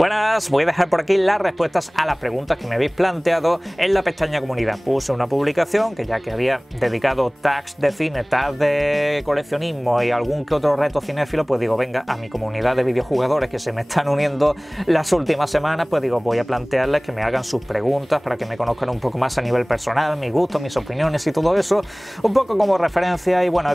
Buenas, voy a dejar por aquí las respuestas a las preguntas que me habéis planteado en la pestaña comunidad. Puse una publicación que ya que había dedicado tags de cine, tags de coleccionismo y algún que otro reto cinéfilo, pues digo, venga, a mi comunidad de videojugadores que se me están uniendo las últimas semanas, pues digo, voy a plantearles que me hagan sus preguntas para que me conozcan un poco más a nivel personal, mis gustos, mis opiniones y todo eso, un poco como referencia y bueno, he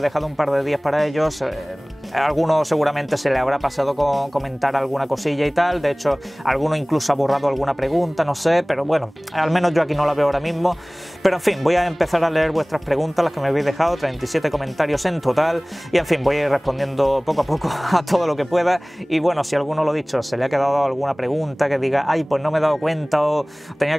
dejado un par de días para ellos. Eh, alguno seguramente se le habrá pasado con comentar alguna cosilla y tal, de hecho alguno incluso ha borrado alguna pregunta, no sé, pero bueno, al menos yo aquí no la veo ahora mismo. Pero en fin, voy a empezar a leer vuestras preguntas, las que me habéis dejado, 37 comentarios en total, y en fin, voy a ir respondiendo poco a poco a todo lo que pueda. Y bueno, si alguno lo dicho, se le ha quedado alguna pregunta que diga, ay, pues no me he dado cuenta o tenía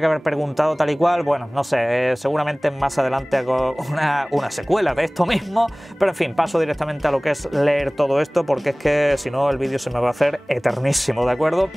que haber preguntado tal y cual, bueno, no sé, eh, seguramente más adelante hago una, una secuela de esto mismo, pero en fin, paso directamente a lo que es leer todo esto, porque es que si no el vídeo se me va a hacer eternísimo, ¿de acuerdo?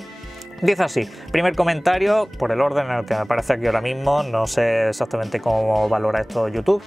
Dice así, primer comentario, por el orden en el que me aparece aquí ahora mismo, no sé exactamente cómo valora esto YouTube.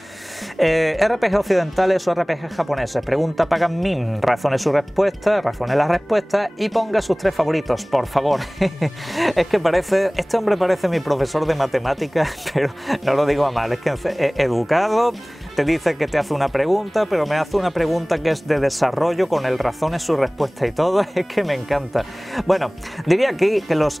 Eh, RPG occidentales o RPG japoneses, pregunta Pagan Min, razone su respuesta, razone la respuesta y ponga sus tres favoritos, por favor. es que parece, este hombre parece mi profesor de matemáticas, pero no lo digo a mal, es que educado, te dice que te hace una pregunta, pero me hace una pregunta que es de desarrollo con el razón en su respuesta y todo, es que me encanta. Bueno, diría aquí que los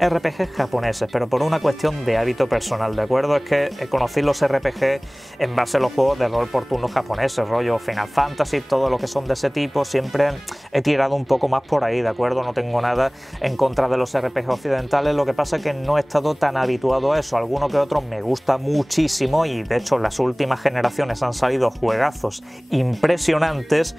RPG japoneses, pero por una cuestión de hábito personal, ¿de acuerdo? Es que conocí los RPG en base a los juegos de rol por turnos japoneses, rollo Final Fantasy, todo lo que son de ese tipo, siempre he tirado un poco más por ahí, ¿de acuerdo? No tengo nada en contra de los RPG occidentales, lo que pasa es que no he estado tan habituado a eso, alguno que otro me gusta muchísimo y de hecho las últimas generaciones han salido juegazos impresionantes,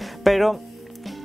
pero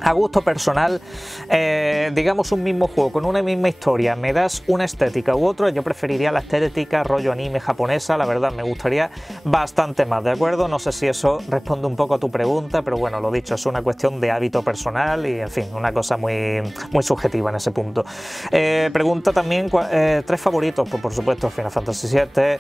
a gusto personal, eh, digamos un mismo juego con una misma historia, me das una estética u otra, yo preferiría la estética rollo anime japonesa, la verdad me gustaría bastante más, ¿de acuerdo? No sé si eso responde un poco a tu pregunta, pero bueno, lo dicho, es una cuestión de hábito personal y en fin, una cosa muy, muy subjetiva en ese punto. Eh, pregunta también, eh, tres favoritos, pues por supuesto Final Fantasy VII,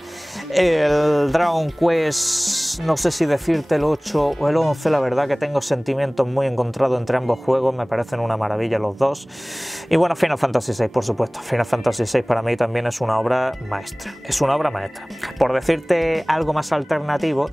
el Dragon Quest, no sé si decirte el 8 o el 11, la verdad que tengo sentimientos muy encontrados entre ambos juegos, me parecen una maravilla los dos. Y bueno, Final Fantasy VI, por supuesto. Final Fantasy VI para mí también es una obra maestra. Es una obra maestra. Por decirte algo más alternativo,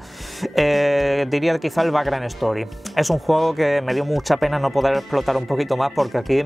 eh, diría quizá el Background Story. Es un juego que me dio mucha pena no poder explotar un poquito más porque aquí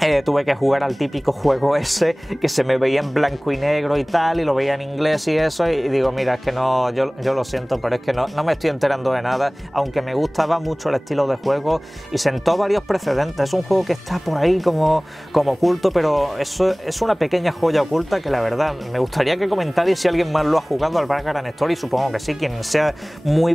eh, tuve que jugar al típico juego ese que se me veía en blanco y negro y tal, y lo veía en inglés y eso, y digo, mira, es que no, yo, yo lo siento, pero es que no, no, me estoy enterando de nada, aunque me gustaba mucho el estilo de juego y sentó varios precedentes. Es un juego que está por ahí como, como oculto, pero eso es una pequeña joya oculta que la verdad me gustaría que comentarais si alguien más lo ha jugado al Background Story, supongo que sí, quien sea muy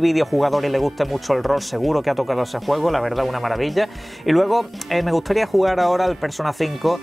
videojugador y le guste mucho el rol, seguro que ha tocado ese juego, la verdad, una maravilla. Y luego eh, me gustaría jugar ahora al Persona 5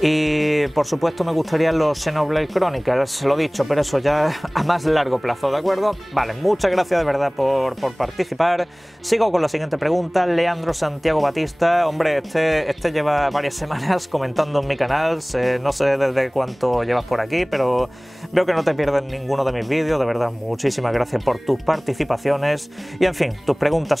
y por supuesto me gustaría los Xenoblade Chronicles, lo dicho, pero eso ya a más largo plazo, ¿de acuerdo? Vale, muchas gracias de verdad por, participar. Sigo con la siguiente pregunta, Leandro Santiago Batista, hombre, este, este lleva varias semanas comentando en mi canal, no sé desde cuánto llevas por aquí, pero veo que no te pierdes ninguno de mis vídeos, de verdad, muchísimas gracias por tus participaciones y en fin, tus preguntas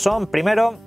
son, primero,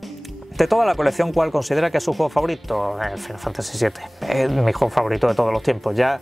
de toda la colección, ¿cuál considera que es su juego favorito? El Final Fantasy VII. Es mi juego favorito de todos los tiempos. Ya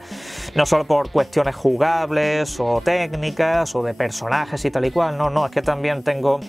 no solo por cuestiones jugables o técnicas o de personajes y tal y cual. No, no, es que también tengo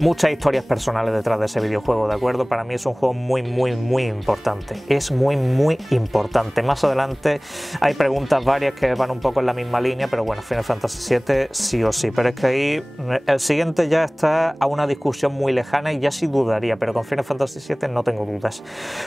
muchas historias personales detrás de ese videojuego, ¿de acuerdo? Para mí es un juego muy, muy, muy importante. Es muy, muy importante. Más adelante hay preguntas varias que van un poco en la misma línea, pero bueno, Final Fantasy VII sí o sí. Pero es que ahí el siguiente ya está a una discusión muy lejana y ya sí dudaría, pero con Final Fantasy VII no tengo dudas.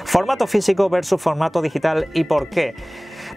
Formato físico versus formato digital y por qué.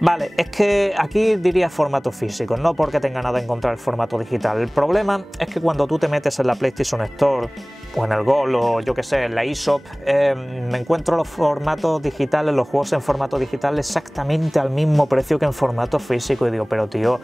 Vale, es que aquí diría formato físico, no porque tenga nada en contra del formato digital. El problema es que cuando tú te metes en la PlayStation Store o en el Gol o yo que sé, en la eShop, em, me encuentro los formatos digitales, los juegos en formato digital exactamente al mismo precio que en formato físico y digo, pero tío,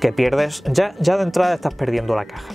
que pierdes, ya, ya de entrada estás perdiendo la caja.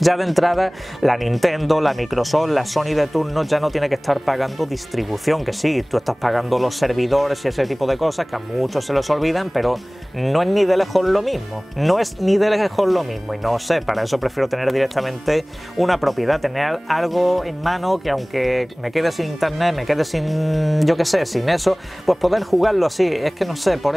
Ya de entrada, la Nintendo, la Microsoft, la Sony de turno ya no tiene que estar pagando distribución, que sí, tú estás pagando los servidores y ese tipo de cosas que a muchos se les olvidan, pero no es ni de lejos lo mismo. No es ni de lejos lo mismo. Y no sé, para eso prefiero tener directamente una propiedad, tener algo en mano que aunque me quede sin internet, me quede sin, yo qué sé, sin eso, pues poder jugarlo así. Es que no sé, por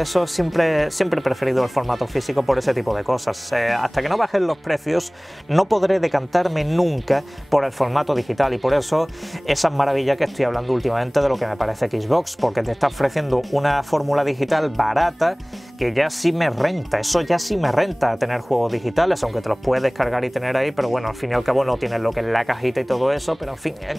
eso siempre, siempre he preferido el formato físico por ese tipo de cosas. Eh, hasta que no bajen los precios, no podré decantarme nunca por el formato digital. Y por eso esas maravillas que estoy hablando últimamente de lo que me parece Xbox, porque te está ofreciendo una fórmula digital barata que ya sí me renta, eso ya sí me renta tener juegos digitales, aunque te los puedes descargar y tener ahí, pero bueno, al fin y al cabo no tienes lo que es la cajita y todo eso, pero en fin, eh,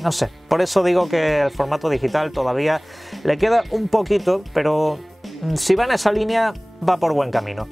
no sé, por eso digo que el formato digital todavía le queda un poquito, pero mm, si va en esa línea va por buen camino.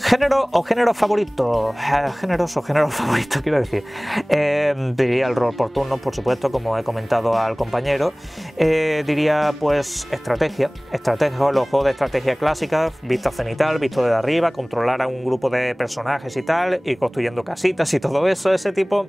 Género o género favorito. Eh, géneros o género favorito, quiero decir. Eh, diría el rol por turnos, por supuesto, como he comentado al compañero. Eh, diría pues estrategia. Estrategia, los juegos de estrategia clásica, vista cenital, visto desde arriba, controlar a un grupo de personajes y tal, y construyendo casitas y todo eso, ese tipo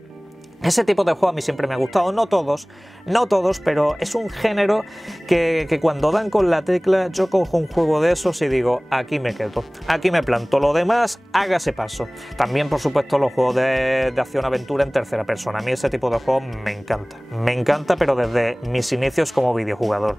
ese tipo de juego a mí siempre me ha gustado, no todos, no todos, pero es un género que, cuando dan con la tecla yo cojo un juego de esos y digo, aquí me quedo, aquí me planto, lo demás, hágase paso. También, por supuesto, los juegos de, de acción-aventura en tercera persona, a mí ese tipo de juegos me encanta, me encanta, pero desde mis inicios como videojugador.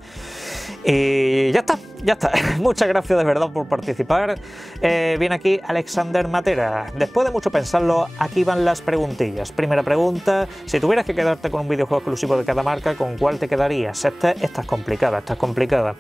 Y ya está, ya está. Muchas gracias de verdad por participar. Eh, viene aquí Alexander Matera. Después de mucho pensarlo, aquí van las preguntillas. Primera pregunta, si tuvieras que quedarte con un videojuego exclusivo de cada marca, ¿con cuál te quedarías? Esta, esta es complicada, esta es complicada.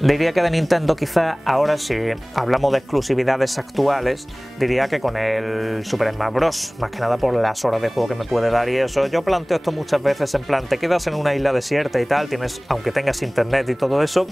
Diría que de Nintendo quizá ahora si hablamos de exclusividades actuales, diría que con el Super Smash Bros. Más que nada por las horas de juego que me puede dar y eso. Yo planteo esto muchas veces en plan, te quedas en una isla desierta y tal, tienes, aunque tengas internet y todo eso,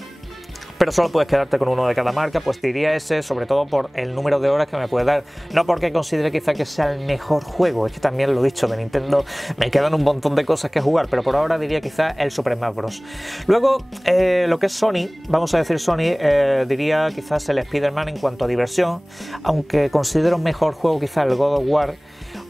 pero solo puedes quedarte con uno de cada marca, pues diría ese, sobre todo por el número de horas que me puede dar. No porque considere quizá que sea el mejor juego, es que también lo he dicho de Nintendo, me quedan un montón de cosas que jugar, pero por ahora diría quizá el Super Smash Bros. Luego, eh, lo que es Sony, vamos a decir Sony, eh, diría quizás el Spider-Man en cuanto a diversión, aunque considero mejor juego quizá el God of War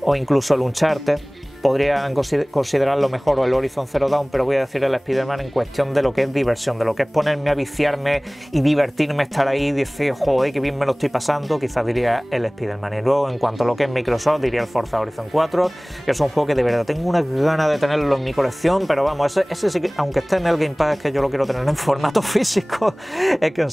o incluso el Uncharted podrían considerarlo mejor o el Horizon Zero Dawn, pero voy a decir el Spider-Man en cuestión de lo que es diversión, de lo que es ponerme a viciarme y divertirme, estar ahí y decir, joder, qué bien me lo estoy pasando, quizás diría el Spider-Man. Y luego, en cuanto a lo que es Microsoft, diría el Forza Horizon 4, que es un juego que de verdad tengo una ganas de tenerlo en mi colección, pero vamos, ese, sí que, aunque esté en el Game Pass, es que yo lo quiero tener en formato físico, es que en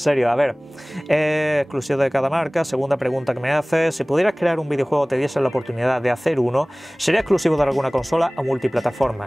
serio, a ver, exclusivo de cada marca, segunda pregunta que me hace, si pudieras crear un videojuego, te diese la oportunidad de hacer uno, ¿sería exclusivo de alguna una consola a multiplataforma.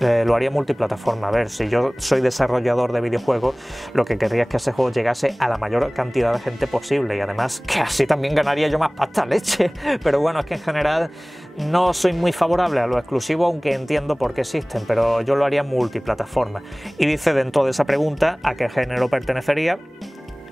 Eh, lo haría multiplataforma. A ver, si yo soy desarrollador de videojuegos, lo que querría es que ese juego llegase a la mayor cantidad de gente posible y además que así también ganaría yo más pasta leche. Pero bueno, es que en general no soy muy favorable a lo exclusivo, aunque entiendo por qué existen, pero yo lo haría multiplataforma. Y dice dentro de esa pregunta a qué género pertenecería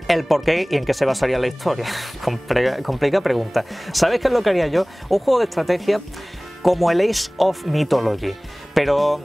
el por qué y en qué se basaría la historia. Complica pregunta. ¿Sabéis qué es lo que haría yo? Un juego de estrategia como el Ace of Mythology. Pero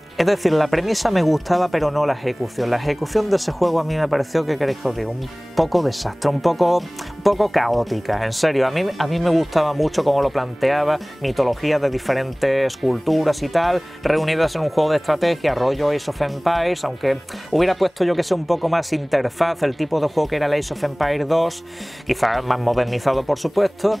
es decir, la premisa me gustaba, pero no la ejecución. La ejecución de ese juego a mí me pareció, que queréis que os diga? Un poco desastre, un poco, un poco caótica, en serio. A mí, a mí me gustaba mucho cómo lo planteaba, mitologías de diferentes culturas y tal, reunidas en un juego de estrategia, rollo Ace of Empires, aunque hubiera puesto yo que sé un poco más interfaz, el tipo de juego que era el Ace of Empires 2, quizás más modernizado por supuesto,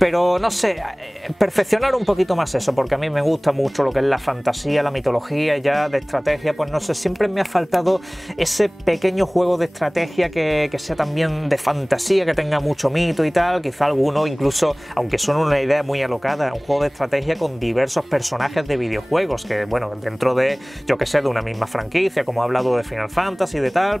pero no sé, eh, perfeccionar un poquito más eso, porque a mí me gusta mucho lo que es la fantasía, la mitología ya de estrategia, pues no sé, siempre me ha faltado ese pequeño juego de estrategia que, sea también de fantasía, que tenga mucho mito y tal, quizá alguno incluso, aunque suene una idea muy alocada, un juego de estrategia con diversos personajes de videojuegos, que bueno, dentro de, yo que sé, de una misma franquicia, como he hablado de Final Fantasy y de tal,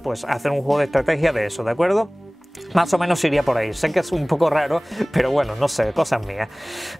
pues hacer un juego de estrategia de eso, ¿de acuerdo? Más o menos iría por ahí. Sé que es un poco raro, pero bueno, no sé, cosas mías.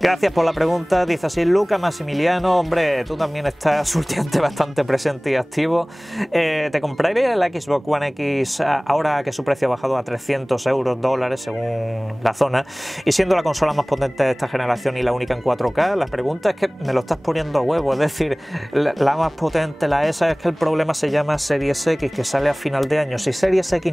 Gracias por la pregunta. Dice así, Luca Massimiliano, hombre, tú también estás últimamente bastante presente y activo. Eh, ¿Te compraría el Xbox One X ahora que su precio ha bajado a 300 euros dólares según la zona? Y siendo la consola más potente de esta generación y la única en 4K, la pregunta es que me lo estás poniendo a huevo. Es decir, la, más potente, la ESA, es que el problema se llama Series X, que sale a final de año. Si Series X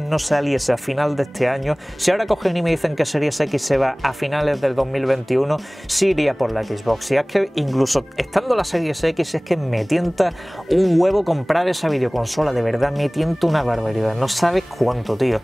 no saliese a final de este año, Si ahora cogen y me dicen que Series X se va a finales del 2021, sí iría por la Xbox. Y es que incluso estando la Series X es que me tienta un huevo comprar esa videoconsola, de verdad me tienta una barbaridad, no sabes cuánto, tío.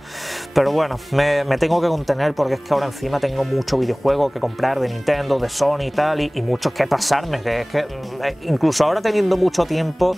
Pero bueno, me, tengo que contener porque es que ahora encima tengo mucho videojuego que comprar de Nintendo, de Sony y tal, y, muchos que pasarme, es que mm, incluso ahora teniendo mucho tiempo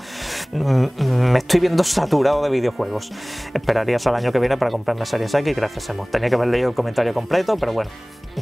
mm, mm, me estoy viendo saturado de videojuegos. Esperarías al año que viene para comprarme Series X, gracias Tenía que haber leído el comentario completo, pero bueno,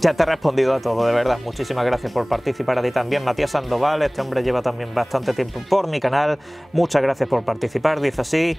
ya te he respondido a todo, de verdad. Muchísimas gracias por participar a ti también. Matías Sandoval, este hombre lleva también bastante tiempo por mi canal. Muchas gracias por participar, dice así.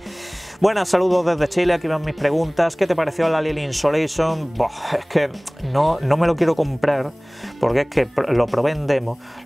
Buenas, saludos desde Chile, aquí van mis preguntas. ¿Qué te pareció la Alien Insolation? es que no, no me lo quiero comprar porque es que lo probé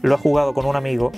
lo he jugado con un amigo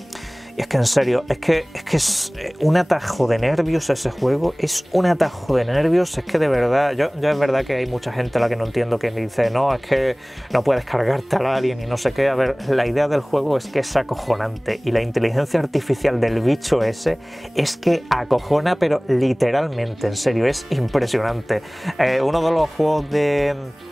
y es que en serio, es que, es que es eh, un atajo de nervios ese juego, es un atajo de nervios, es que de verdad, yo, es verdad que hay mucha gente a la que no entiendo que me dice, no, es que no puedes cargarte al alien y no sé qué. A ver, la idea del juego es que es acojonante y la inteligencia artificial del bicho ese es que acojona, pero literalmente, en serio, es impresionante. Eh, uno de los juegos de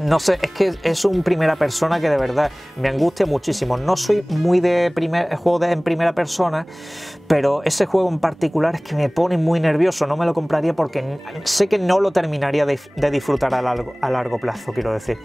no sé, es que es un primera persona que de verdad me angustia muchísimo. No soy muy de primer, juego en primera persona, pero ese juego en particular es que me pone muy nervioso. No me lo compraría porque sé que no lo terminaría de, disfrutar a largo, a largo, plazo, quiero decir.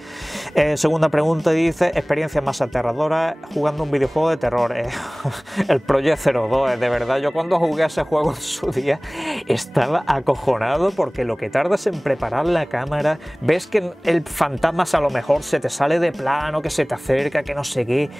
Eh, segunda pregunta dice, experiencia más aterradora jugando un videojuego de terror. Eh, el Project 02, eh, de verdad, yo cuando jugué ese juego en su día estaba acojonado porque lo que tardas en preparar la cámara, ves que el fantasmas a lo mejor se te sale de plano, que se te acerca, que no sé qué.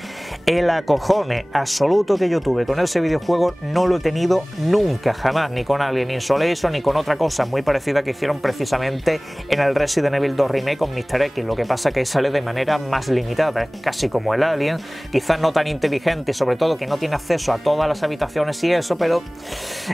El acojone absoluto que yo tuve con ese videojuego no lo he tenido nunca, jamás, ni con Alien Isolation, ni con otra cosa muy parecida que hicieron precisamente en el Resident Evil 2 Remake con Mr. X. Lo que pasa que sale de manera más limitada, es casi como el Alien, quizás no tan inteligente sobre todo que no tiene acceso a todas las habitaciones y eso, pero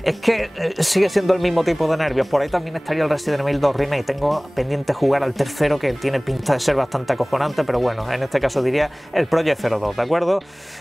es que eh, sigue siendo el mismo tipo de nervios. Por ahí también estaría el Resident Evil 2 Remake. Tengo pendiente jugar al tercero que tiene pinta de ser bastante acojonante, pero bueno, en este caso diría el Project 02, ¿de acuerdo?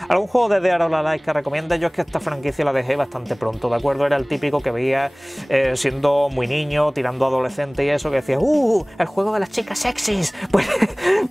¿Algún juego de Dead or Alive que recomienda? Yo es que esta franquicia la dejé bastante pronto, ¿de acuerdo? Era el típico que veía eh, siendo muy niño, tirando adolescente y eso, que decía, ¡uh! El juego de las chicas sexys. Pues,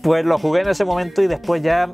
pues lo jugué en ese momento y después ya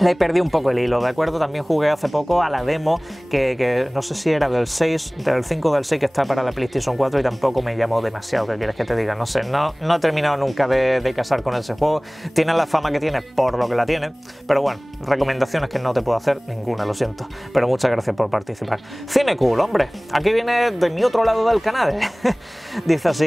le perdí un poco el hilo, ¿de acuerdo? También jugué hace poco a la demo, que, no sé si era del 6, del 5 del 6 que está para la PlayStation 4 y tampoco me llamó demasiado, ¿qué quieres que te diga? No sé, no, no he terminado nunca de, casar con ese juego. Tiene la fama que tiene por lo que la tiene, pero bueno, recomendaciones que no te puedo hacer, ninguna, lo siento. Pero muchas gracias por participar. Cine Cool, hombre, aquí viene de mi otro lado del canal. Dice así,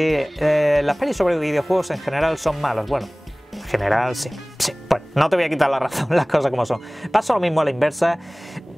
eh, las pelis sobre videojuegos en general son malas. Bueno, en general sí. Sí, bueno, no te voy a quitar la razón, las cosas como son. Pasa lo mismo a la inversa.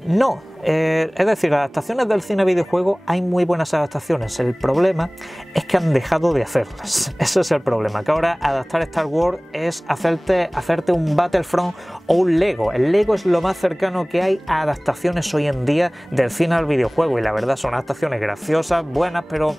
No, eh, es decir, adaptaciones del cine videojuego hay muy buenas adaptaciones. El problema es que han dejado de hacerlas. Ese es el problema. Que ahora adaptar Star Wars es hacerte, hacerte un Battlefront o un Lego. El Lego es lo más cercano que hay a adaptaciones hoy en día del cine al videojuego. Y la verdad son adaptaciones graciosas, buenas, pero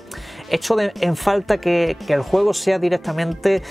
hecho en falta que, el juego sea directamente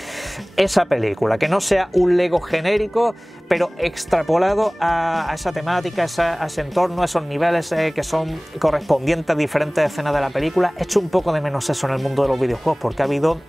esa película. Que no sea un Lego genérico, pero extrapolado a, esa temática, a, ese entorno, a esos niveles eh, que son correspondientes a diferentes escenas de la película. He hecho un poco de menos eso en el mundo de los videojuegos porque ha habido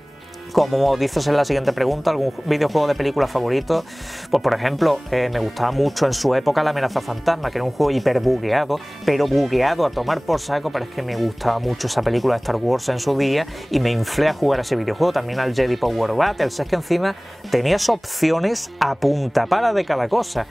como dices en la siguiente pregunta, algún videojuego de película favorito, pues por ejemplo, eh, me gustaba mucho en su época La amenaza fantasma, que era un juego hiper bugueado, pero bugueado a tomar por saco, pero es que me gustaba mucho esa película de Star Wars en su día y me inflé a jugar ese videojuego, también al Jedi Power Battles, es que encima tenías opciones a punta para de cada cosa.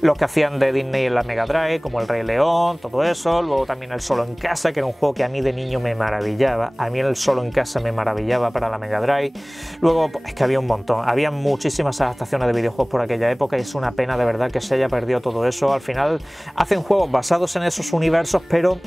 Los que hacían de Disney en la Mega Drive, como el Rey León, todo eso, luego también el Solo en Casa, que era un juego que a mí de niño me maravillaba, a mí el Solo en Casa me maravillaba para la Mega Drive, luego es que había un montón, había muchísimas adaptaciones de videojuegos por aquella época y es una pena de verdad que se haya perdido todo eso, al final hacen juegos basados en esos universos, pero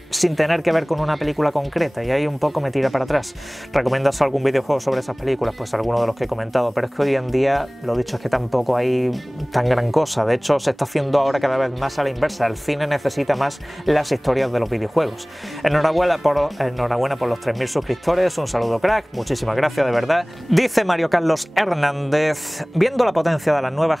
sin tener que ver con una película concreta y ahí un poco me tira para atrás. ¿Recomiendas algún videojuego sobre esas películas? Pues alguno de los que he comentado, pero es que hoy en día lo dicho es que tampoco hay tan gran cosa. De hecho, se está haciendo ahora cada vez más a la inversa. El cine necesita más las historias de los videojuegos. Enhorabuena por, enhorabuena por los 3.000 suscriptores, un saludo crack, muchísimas gracias de verdad. Dice Mario Carlos Hernández, viendo la potencia de las nuevas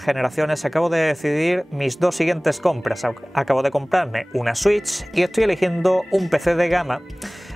generaciones, acabo de decidir mis dos siguientes compras. Acabo de comprarme una Switch y estoy eligiendo un PC de gama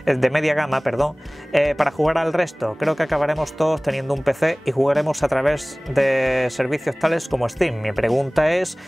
de media gama, perdón, eh, para jugar al resto. Creo que acabaremos todos teniendo un PC y jugaremos a través de servicios tales como Steam. Mi pregunta es,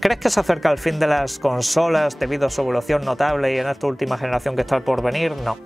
¿crees que se acerca el fin de las consolas debido a su evolución notable y en esta última generación que está por venir? No.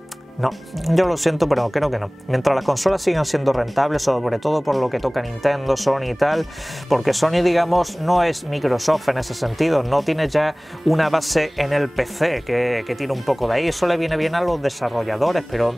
No, yo lo siento, pero creo que no. Mientras las consolas sigan siendo rentables, sobre todo por lo que toca Nintendo, Sony y tal, porque Sony, digamos, no es Microsoft en ese sentido, no tiene ya una base en el PC que, que tiene un poco de ahí. Eso le viene bien a los desarrolladores, pero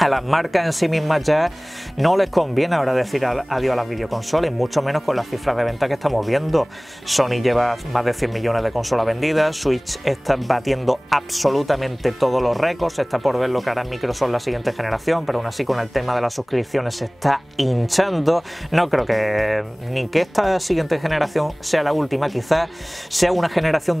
a las marcas en sí mismas ya no les conviene ahora decir adiós a las videoconsolas, mucho menos con las cifras de venta que estamos viendo. Sony lleva más de 100 millones de consolas vendidas, Switch está batiendo absolutamente todos los récords, está por ver lo que hará Microsoft la siguiente generación, pero aún así con el tema de las suscripciones se está hinchando. No creo que ni que esta siguiente generación sea la última, quizás sea una generación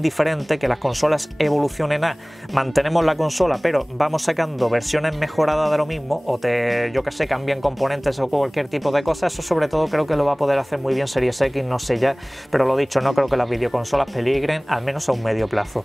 diferente, que las consolas evolucionen a. Mantenemos la consola, pero vamos sacando versiones mejoradas de lo mismo, o te, yo que sé, cambian componentes o cualquier tipo de cosa, eso sobre todo creo que lo va a poder hacer muy bien Series X, no sé ya, pero lo dicho, no creo que las videoconsolas peligren, al menos a un medio plazo.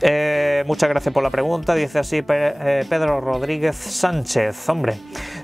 Eh, muchas gracias por la pregunta, dice así eh, Pedro Rodríguez Sánchez, hombre,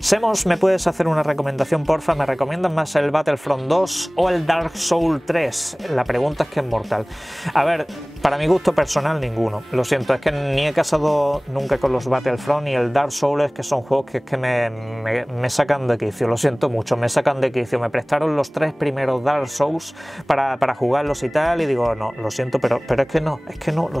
Semos, ¿me puedes hacer una recomendación, porfa? ¿Me recomiendas más el Battlefront 2 o el Dark Soul 3? La pregunta es que es mortal. A ver, para mi gusto personal, ninguno. Lo siento, es que ni he casado nunca con los Battlefront y el Dark Souls, que son juegos que, que me, me, sacan de quicio. Lo siento mucho, me sacan de quicio. Me prestaron los tres primeros Dark Souls para, para jugarlos y tal, y digo, no, lo siento, pero, pero es que no, es que no, lo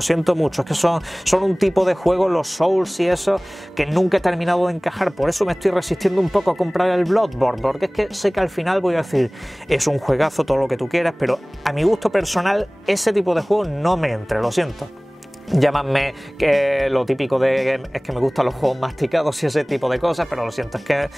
siento mucho. Es que son, son un tipo de juego, los Souls y eso, que nunca he terminado de encajar. Por eso me estoy resistiendo un poco a comprar el Bloodborne, porque es que sé que al final voy a decir, es un juegazo, todo lo que tú quieras, pero a mi gusto personal, ese tipo de juego no me entre, lo siento. Llámame que lo típico de es que me gustan los juegos masticados y ese tipo de cosas, pero lo siento, es que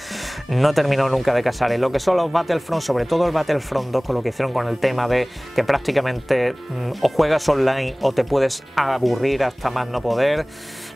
no he terminado nunca de casar. Y lo que son los Battlefront, sobre todo el Battlefront 2, con lo que hicieron con el tema de que prácticamente mm, o juegas online o te puedes aburrir hasta más no poder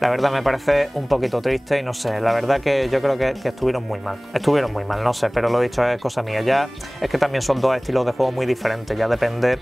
la verdad me parece un poquito triste y no sé, la verdad que yo creo que, estuvieron muy mal, estuvieron muy mal, no sé, pero lo dicho es cosa mía, ya es que también son dos estilos de juego muy diferentes, ya depende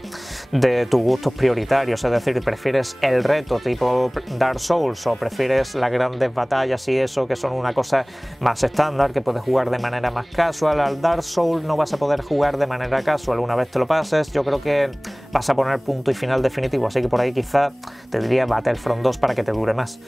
de tus gustos prioritarios, es decir, prefieres el reto tipo Dark Souls o prefieres las grandes batallas y eso que son una cosa más estándar, que puedes jugar de manera más casual, al Dark Souls no vas a poder jugar de manera casual una vez te lo pases, yo creo que vas a poner punto y final definitivo, así que por ahí quizá te diría Battlefront 2 para que te dure más.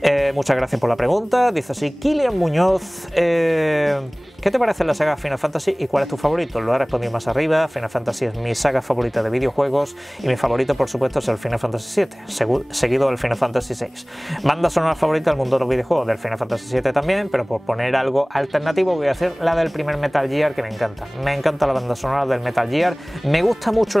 Eh, muchas gracias por la pregunta. Dice así, Kilian Muñoz, eh, ¿qué te parece la saga Final Fantasy y cuál es tu favorito? Lo he respondido más arriba. Final Fantasy es mi saga favorita de videojuegos y mi favorito, por supuesto, es el Final Fantasy VII, seguido del Final Fantasy VI. Banda sonora favorita del mundo de los videojuegos, del Final Fantasy VII también, pero por poner algo alternativo voy a hacer la del primer Metal Gear que me encanta. Me encanta la banda sonora del Metal Gear. Me gustan mucho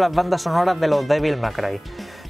las bandas sonoras de los Devil May Cry.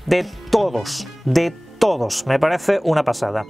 De todos, de todos. Me parece una pasada.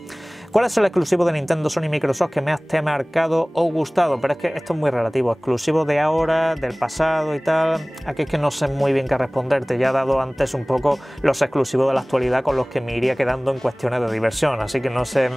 ¿Cuál es el exclusivo de Nintendo, Sony y Microsoft que me te marcado o gustado? Pero es que esto es muy relativo, exclusivo de ahora, del pasado y tal. Aquí es que no sé muy bien qué responderte. Ya he dado antes un poco los exclusivos de la actualidad con los que me iría quedando en cuestiones de diversión, así que no sé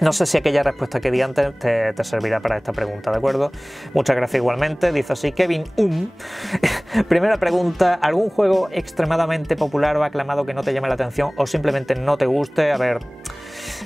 no sé si aquella respuesta que di antes te, servirá para esta pregunta, ¿de acuerdo? Muchas gracias igualmente. Dice así Kevin Um. Primera pregunta, ¿algún juego extremadamente popular o aclamado que no te llame la atención o simplemente no te guste? A ver,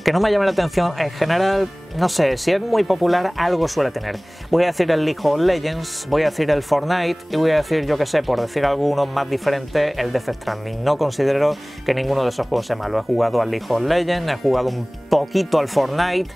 que no me llame la atención en general, no sé, si es muy popular algo suele tener. Voy a decir el League of Legends, voy a decir el Fortnite y voy a decir, yo que sé, por decir algunos más diferentes, el Death Stranding. No considero que ninguno de esos juegos sea malo. He jugado al League of Legends, he jugado un poquito al Fortnite,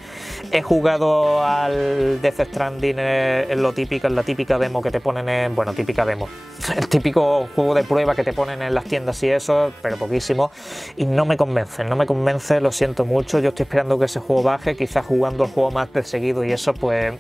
he jugado al Death Stranding en lo típico, en la típica demo que te ponen en, bueno, típica demo, el típico juego de prueba que te ponen en las tiendas y eso, pero poquísimo, y no me convence, no me convence, lo siento mucho, yo estoy esperando que ese juego baje, quizás jugando el juego más perseguido y eso pues,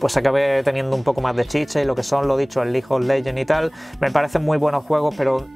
pues acabe teniendo un poco más de chicha y lo que son, lo dicho, el League of Legends y tal, me parecen muy buenos juegos, pero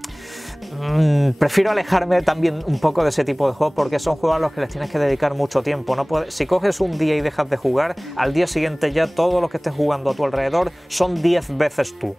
Mm, prefiero alejarme también un poco de ese tipo de juegos porque son juegos a los que les tienes que dedicar mucho tiempo. No si coges un día y dejas de jugar, al día siguiente ya todos los que estés jugando a tu alrededor son 10 veces tú.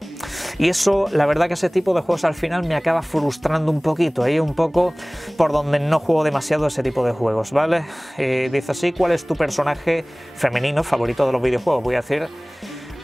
Y eso, la verdad que ese tipo de juegos al final me acaba frustrando un poquito, ahí un poco por donde no juego demasiado ese tipo de juegos, ¿vale? Dice así, ¿cuál es tu personaje femenino favorito de los videojuegos? Voy a decir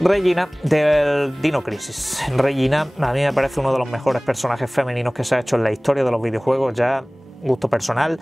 Regina del Dino Crisis. Regina a mí me parece uno de los mejores personajes femeninos que se ha hecho en la historia de los videojuegos. Ya gusto personal.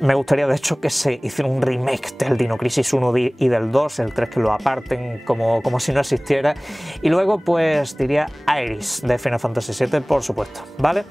Me gustaría de hecho que se hiciera un remake del Dino Crisis 1 y del 2, el 3 que lo aparten como, como si no existiera. Y luego pues diría Iris de Final Fantasy VII, por supuesto, ¿vale?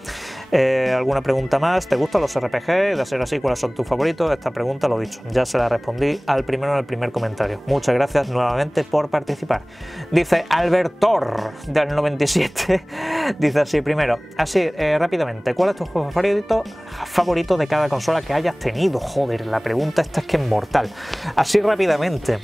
Eh, ¿Alguna pregunta más? ¿Te gustan los RPG? De ser así, ¿cuáles son tus favoritos? Esta pregunta, lo dicho, ya se la respondí al primero en el primer comentario. Muchas gracias nuevamente por participar. Dice Albert Thor del 97. Dice así, primero, así eh, rápidamente, ¿cuál es tu juego favorito, favorito de cada consola que hayas tenido? Joder, la pregunta esta es que es mortal. Así rápidamente.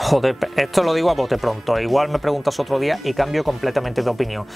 Joder, esto lo digo a bote pronto. Igual me preguntas otro día y cambio completamente de opinión.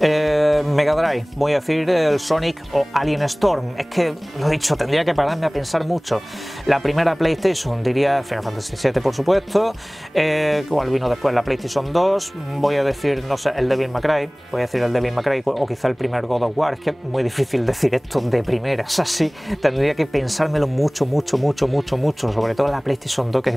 Eh, Mega Drive, voy a decir el Sonic o Alien Storm. Es que, lo dicho, tendría que pararme a pensar mucho. La primera PlayStation, diría Final Fantasy VII, por supuesto. Eh, ¿Cuál vino después? La PlayStation 2. Voy a decir, no sé, el Devil May. Voy a decir el Devil May o quizá el primer God of War. Es que es muy difícil decir esto de primeras. Así tendría que pensármelo mucho, mucho, mucho, mucho, mucho. Sobre todo la PlayStation 2, que es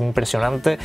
impresionante.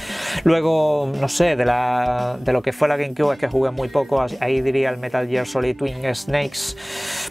Luego, no sé, de, la, de lo que fue la GameCube es que jugué muy poco, ahí diría el Metal Gear Solid Twin Snakes,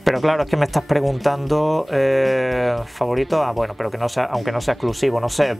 pero claro, es que me estás preguntando eh, favorito, ah, bueno, pero que no sea, aunque no sea exclusivo, no sé.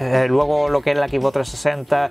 Eh, luego lo que es la Xbox 360,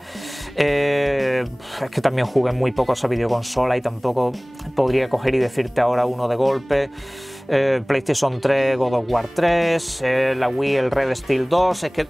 eh, es que también jugué muy poco esa videoconsola y tampoco podría coger y decirte ahora uno de golpe. PlayStation 3, God of War 3, la Wii, el Red Steel 2, es que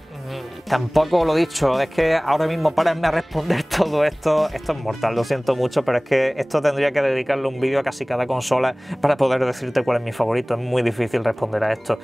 Tampoco lo he dicho, es que ahora mismo pararme a responder todo esto, esto es mortal, lo siento mucho, pero es que esto tendría que dedicarle un vídeo a casi cada consola para poder decirte cuál es mi favorito, es muy difícil responder a esto.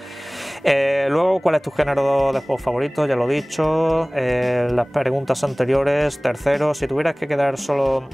Eh, luego, ¿cuál es tu género de juegos favorito? Ya lo he dicho, eh, las preguntas anteriores, tercero, si tuvieras que quedar solo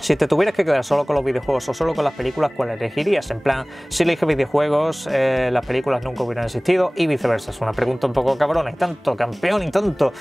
si te tuvieras que quedar solo con los videojuegos o solo con las películas, ¿cuál elegirías? En plan, si eliges videojuegos, eh, las películas nunca hubieran existido y viceversa. Es una pregunta un poco cabrona y tanto, campeón y tanto.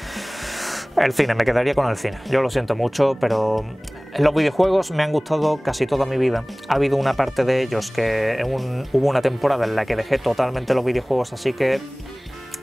El cine, me quedaría con el cine. Yo lo siento mucho, pero los videojuegos me han gustado casi toda mi vida. Ha habido una parte de ellos que hubo una temporada en la que dejé totalmente los videojuegos, así que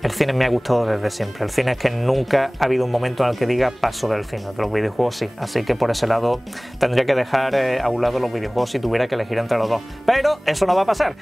el cine me ha gustado desde siempre. El cine es que nunca ha habido un momento en el que diga paso del cine. De los videojuegos sí. Así que por ese lado tendría que dejar eh, a un lado los videojuegos si tuviera que elegir entre los dos. Pero eso no va a pasar.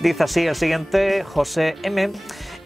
Dice así el siguiente, José M.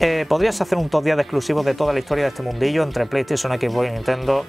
Eh, ¿Podrías hacer un top 10 de exclusivos de toda la historia de este mundillo entre PlayStation, Xbox y Nintendo?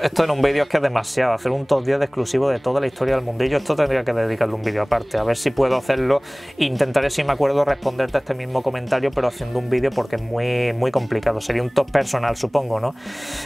Esto, en un vídeo es que es demasiado. Hacer un top 10 de exclusivos de toda la historia del mundillo, esto tendría que dedicarle un vídeo aparte. A ver si puedo hacerlo. Intentaré, si me acuerdo, responderte a este mismo comentario, pero haciendo un vídeo porque es muy, muy complicado. Sería un top personal, supongo, ¿no?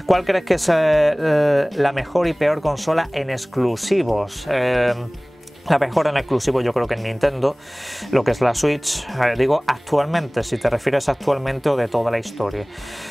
¿Cuál crees que es eh, la mejor y peor consola en exclusivos? Eh, la mejor en exclusivo yo creo que en Nintendo, lo que es la Switch, eh, digo actualmente, si te refieres actualmente o de toda la historia.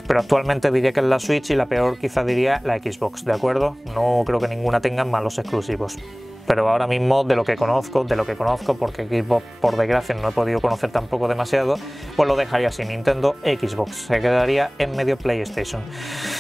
Pero actualmente diría que es la Switch y la peor quizá diría la Xbox, ¿de acuerdo? No creo que ninguna tenga malos exclusivos pero ahora mismo de lo que conozco, de lo que conozco, porque Xbox por desgracia no he podido conocer tampoco demasiado, pues lo dejaría así, Nintendo Xbox, se quedaría en medio PlayStation.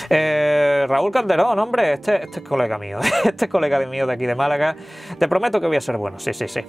Eh, Raúl Calderón, hombre, este, este, es colega mío, este es colega mío de aquí de Málaga, te prometo que voy a ser bueno, sí, sí, sí.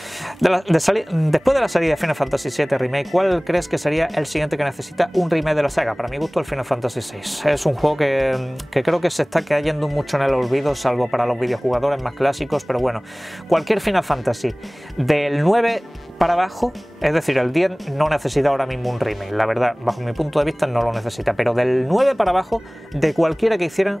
después de la salida de Final Fantasy VII Remake, ¿cuál crees que sería el siguiente que necesita un remake de la saga? Para mi gusto el Final Fantasy VI. Es un juego que, que creo que se está cayendo mucho en el olvido, salvo para los videojugadores más clásicos, pero bueno, bueno, cualquier Final Fantasy del 9 para abajo, es decir, el 10 no necesita ahora mismo un remake, la verdad, bajo mi punto de vista no lo necesita, pero del 9 para abajo, de cualquiera que hicieran,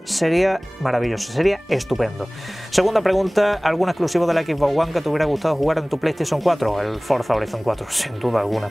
sería maravilloso, sería estupendo. Segunda pregunta, ¿algún exclusivo de la Xbox One que te hubiera gustado jugar en tu PlayStation 4? El Forza Horizon 4, sin duda alguna.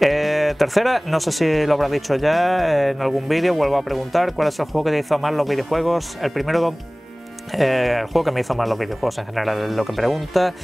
Eh, tercera, no sé si lo habrás dicho ya en algún vídeo, vuelvo a preguntar, ¿cuál es el juego que te hizo más los videojuegos? El primero eh, el juego que me hizo más los videojuegos en general, lo que pregunta.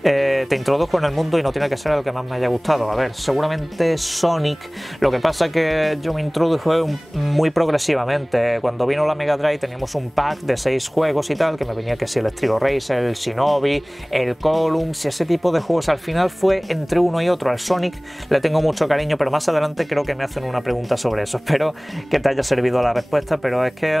Eh, te introdujo en el mundo y no tiene que ser el que más me haya gustado. A ver, seguramente Sonic. Lo que pasa que yo me introduje muy progresivamente. Cuando vino la Mega Drive teníamos un pack de seis juegos y tal, que me venía que si el Strio Racer, el Shinobi, el Columns y ese tipo de juegos. Al final fue entre uno y otro. Al Sonic le tengo mucho cariño, pero más adelante creo que me hacen una pregunta sobre eso. Espero que te haya servido la respuesta, pero es que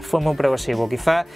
fue muy progresivo. Quizás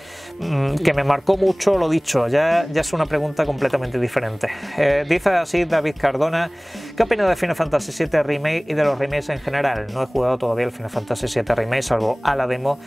que me marcó mucho, lo dicho, ya, ya es una pregunta completamente diferente. Eh, dice así David Cardona, ¿qué opina de Final Fantasy VII Remake y de los remakes en general? No he jugado todavía el Final Fantasy VII Remake, salvo a la demo.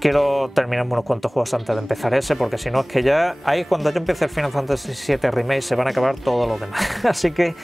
Quiero terminar unos cuantos juegos antes de empezar ese, porque si no es que ya ahí cuando yo empiece el Final Fantasy VII Remake se van a acabar todos los demás. Así que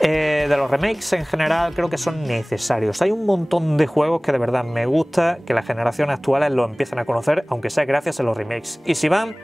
eh, de los remakes en general creo que son necesarios. Hay un montón de juegos que de verdad me gusta que las generaciones actuales lo empiecen a conocer, aunque sea gracias a los Y si van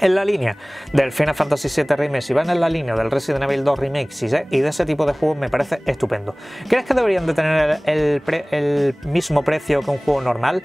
en la línea del Final Fantasy VII Remake, si van en la línea del Resident Evil 2 Remake y de ese tipo de juegos, me parece estupendo. ¿Crees que deberían de tener el mismo precio que un juego normal?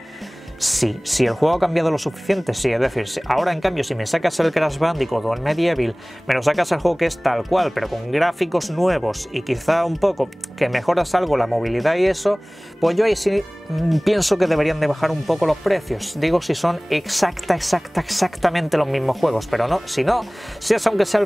Sí, si el juego ha cambiado lo suficiente, sí, es decir, ahora en cambio si me sacas el Crash Bandicoot o el Medieval, me lo sacas el juego que es tal cual, pero con gráficos nuevos y quizá un poco que mejoras algo la movilidad y eso, pues yo ahí sí mm, pienso que deberían de bajar un poco los precios. Digo si son exacta, exacta, exactamente los mismos juegos, pero no, si no, si es aunque sea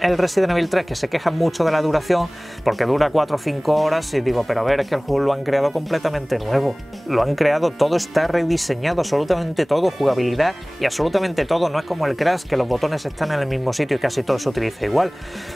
el, Resident Evil 3 que se queja mucho de la duración, porque dura 4 o 5 horas y digo, pero a ver, es que el juego lo han creado completamente nuevo, lo han creado, todo está rediseñado absolutamente todo, jugabilidad y absolutamente todo. No es como el Crash, que los botones están en el mismo sitio y casi todo se utiliza igual.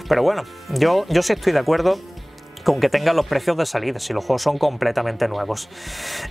Pero bueno, yo, yo sí estoy de acuerdo con que tengan los precios de salida, si los juegos son completamente nuevos.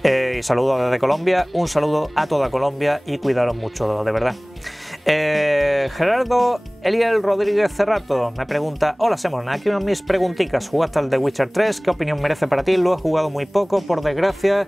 Eh, y saludos desde Colombia, un saludo a toda Colombia y cuidaros mucho, de verdad. Eh, Gerardo Eliel Rodríguez Cerrato me pregunta, hola Simon, aquí unas mis preguntitas, ¿jugaste al The Witcher 3? ¿Qué opinión merece para ti? Lo he jugado muy poco, por desgracia.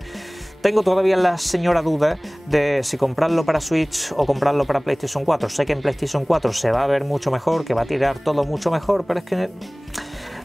Tengo todavía la señora duda de si comprarlo para Switch o comprarlo para PlayStation 4. Sé que en PlayStation 4 se va a ver mucho mejor, que va a tirar todo mucho mejor, pero es que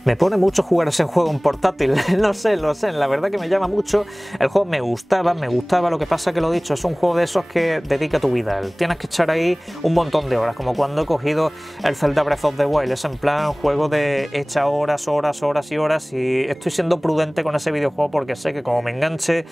me pone mucho jugar ese juego en portátil, no sé, lo sé, la verdad que me llama mucho. El juego me gustaba, me gustaba, lo que pasa que lo dicho, es un juego de esos que dedica tu vida. Tienes que echar ahí un montón de horas, como cuando he cogido el Zelda Breath of the Wild, es en plan juego de echa horas, horas, horas y horas y estoy siendo prudente con ese videojuego porque sé que como me enganche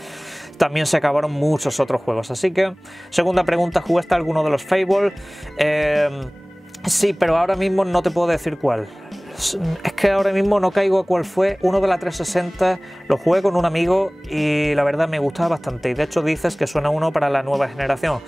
también se acabaron muchos otros juegos. Así que, segunda pregunta, ¿jugaste alguno de los Fable? Eh, sí, pero ahora mismo no te puedo decir cuál es que ahora mismo no caigo a cuál fue. Uno de la 360 lo jugué con un amigo y la verdad me gustaba bastante. Y de hecho dices que suena uno para la nueva generación.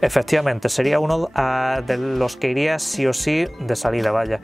Efectivamente, sería uno ah, de los que iría sí o sí de salida, vaya.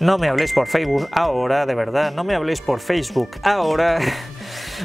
No me habléis por Facebook ahora, de verdad, no me habléis por Facebook ahora.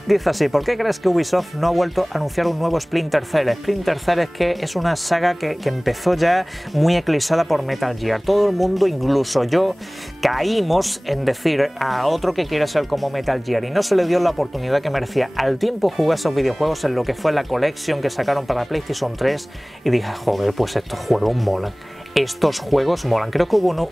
Dice así, ¿por qué crees que Ubisoft no ha vuelto a anunciar un nuevo Splinter Cell? Splinter Cell es que es una saga que, empezó ya muy eclipsada por Metal Gear. Todo el mundo, incluso yo, caímos en decir a otro que quiere ser como Metal Gear y no se le dio la oportunidad que merecía. Al tiempo jugué esos videojuegos en lo que fue la colección que sacaron para PlayStation 3 y dije, joder, pues estos juegos molan estos juegos molan. Creo que hubo uno,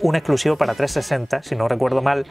un exclusivo para 360, si no recuerdo mal,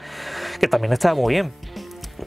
que también estaba muy bien.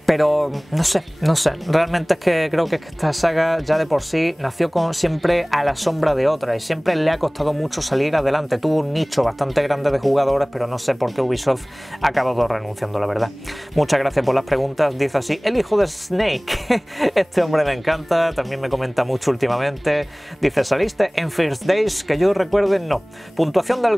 Pero no sé, no sé. Realmente es que creo que esta saga ya de por sí nació con, siempre a la sombra de otra y siempre le ha costado mucho salir adelante. Tuvo un nicho bastante grande de jugadores, pero no sé por qué Ubisoft ha acabado renunciando, la verdad. Muchas gracias por las preguntas. Dice así, el hijo de Snake. este hombre me encanta, también me comenta mucho últimamente. Dice, ¿saliste en First Days? Que yo recuerde, no. Puntuación del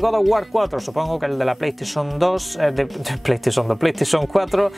God of War 4, supongo que el de la PlayStation 2, eh, de, PlayStation 2, PlayStation 4.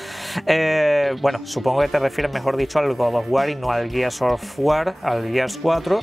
Eh, bueno, supongo que te refieres, mejor dicho, al God of War y no al Gears of War, al Gears 4.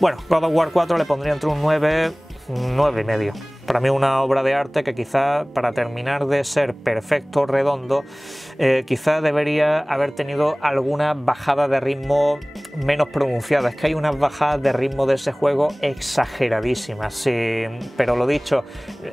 Bueno, God of War 4 le pondría entre un 9, 9 y medio. Para mí una obra de arte que quizá para terminar de ser perfecto, redondo, eh, quizá debería haber tenido alguna bajada de ritmo menos pronunciada. Es que hay unas bajadas de ritmo de ese juego exageradísimas, pero lo dicho,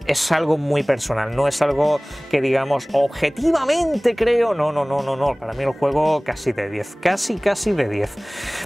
es algo muy personal, no es algo que digamos objetivamente creo, no, no, no, no, no, para mí el juego casi de 10, casi, casi de 10.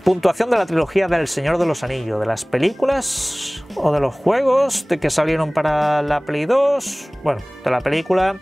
Puntuación de la trilogía del Señor de los Anillos, de las películas o de los juegos de que salieron para la Play 2, bueno, de la película...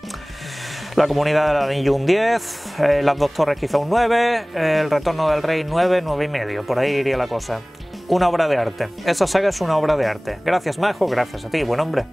La comunidad del anillo un 10, eh, las dos torres quizá un 9, el retorno del rey 9, 9 y medio, por ahí iría la cosa. Una obra de arte. Esa saga es una obra de arte. Gracias, Majo, gracias a ti, buen hombre.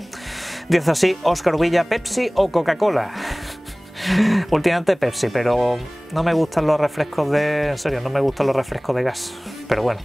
Dice así, Oscar Villa, Pepsi o Coca-Cola. Últimamente Pepsi, pero no me gustan los refrescos de... En serio, no me gustan los refrescos de gas. Pero bueno.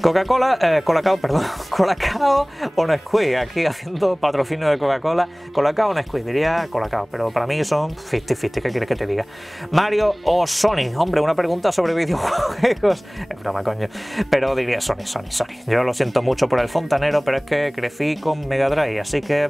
Coca-Cola, eh, Colacao, perdón. Colacao o Nesquik. Aquí haciendo patrocinio de Coca-Cola. Colacao o Nesquik, diría Colacao. Pero para mí son 50-50, ¿qué quieres que te diga? Mario o Sony. Hombre, una pregunta sobre videojuegos. Es broma, coño. Pero diría Sony, Sony, Sony. Yo lo siento mucho por el fontanero, pero es que crecí con Mega Drive, así que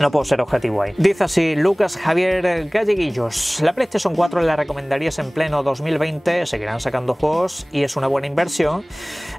no puedo ser objetivo ahí. Dice así Lucas Javier Galleguillos. La PlayStation 4 la recomendarías en pleno 2020. Seguirán sacando juegos y es una buena inversión.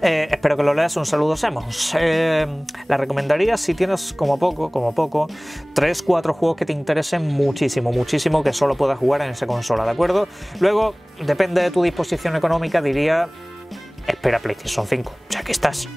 Eh, espero que lo leas. Un saludo, Semos. Eh, la recomendaría si tienes como poco, como poco, 3-4 juegos que te interesen muchísimo, muchísimo que solo puedas jugar en esa consola, ¿de acuerdo? Luego, depende de tu disposición económica, diría espera PlayStation 5, ya que estás.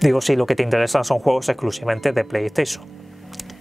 Digo, si lo que te interesa son juegos exclusivamente de PlayStation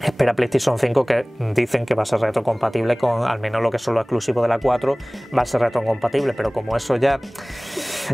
espera PlayStation 5 que dicen que va a ser retrocompatible con al menos lo que son los exclusivos de la 4 va a ser retrocompatible pero como eso ya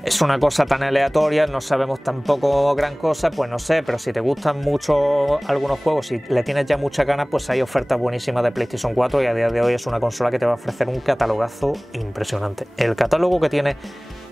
es una cosa tan aleatoria no sabemos tampoco gran cosa pues no sé pero si te gustan mucho algunos juegos y le tienes ya mucha ganas pues hay ofertas buenísimas de PlayStation 4 y a día de hoy es una consola que te va a ofrecer un catalogazo impresionante. El catálogo que tiene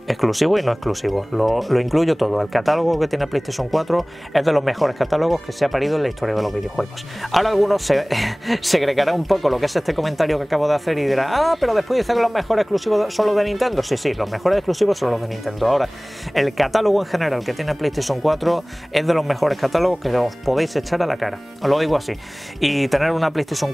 exclusivo y no exclusivo. Lo, incluyo todo. El catálogo que tiene PlayStation 4 es de los mejores catálogos que se ha parido en la historia de los videojuegos. Ahora algunos se segregará un poco lo que es este comentario que acabo de hacer y dirá, ah, pero después dice que los mejores exclusivos son los de Nintendo. Sí, sí, los mejores exclusivos son los de Nintendo. Ahora, el catálogo en general que tiene PlayStation 4 es de los mejores catálogos que os podéis echar a la cara. Os lo digo así. Y tener una PlayStation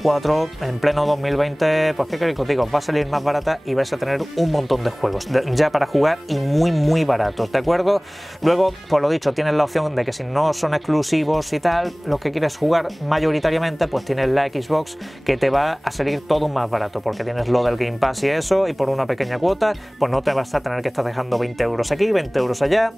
4 en pleno 2020, pues qué queréis que os diga, va a salir más barata y vais a tener un montón de juegos ya para jugar y muy muy baratos, ¿de acuerdo? Luego, por lo dicho, tienes la opción de que si no son exclusivos y tal, los que quieres jugar mayoritariamente, pues tienes la Xbox que te va a salir todo más barato, porque tienes lo del Game Pass y eso, y por una pequeña cuota, pues no te vas a tener que estar dejando 20 euros aquí, 20 euros allá,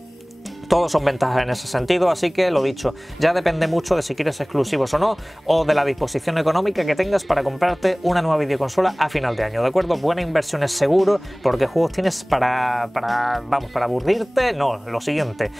todos son ventajas en ese sentido, así que lo dicho, ya depende mucho de si quieres exclusivos o no, o de la disposición económica que tengas para comprarte una nueva videoconsola a final de año, ¿de acuerdo? Buena inversión es seguro, porque juegos tienes para, para vamos, para aburrirte, no, lo siguiente.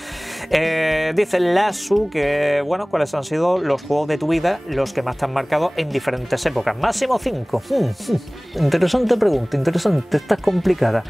Eh, dice Lasu que, bueno, ¿cuáles han sido los juegos de tu vida los que más te han marcado en diferentes épocas? Máximo 5. Hmm, hmm. Interesante pregunta, interesante, está complicada.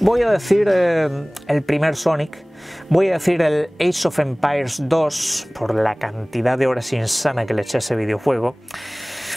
Voy a decir eh, el primer Sonic, Voy a decir el Age of Empires 2 por la cantidad de horas insana que le eché a ese videojuego.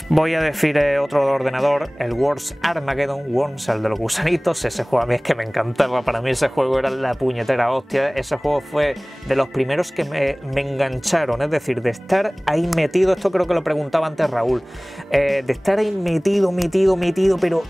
Voy a decir eh, otro ordenador, el Wars Armageddon, Worms, el de los gusanitos. Ese juego a mí es que me encantaba. Para mí ese juego era la puñetera hostia. Ese juego fue de los primeros que me, engancharon. Es decir, de estar ahí metido, esto creo que lo preguntaba antes Raúl, eh, de estar ahí metido, metido, metido, pero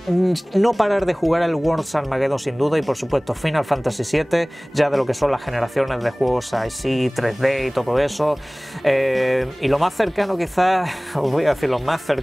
no parar de jugar el Wars Armageddon sin duda. Y por supuesto, Final Fantasy VII, ya de lo que son las generaciones de juegos así, 3D y todo eso. Eh, y lo más cercano, quizás, os voy a decir lo más cercano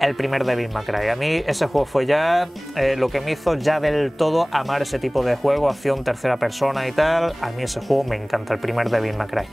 el primer Devil May Cry. A mí ese juego fue ya eh, lo que me hizo ya del todo amar ese tipo de juego, acción tercera persona y tal. A mí ese juego me encanta, el primer Devil May Cry.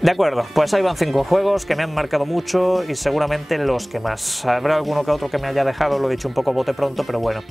De acuerdo, pues ahí van cinco juegos que me han marcado mucho y seguramente los que más. Habrá alguno que otro que me haya dejado, lo he dicho un poco bote pronto, pero bueno.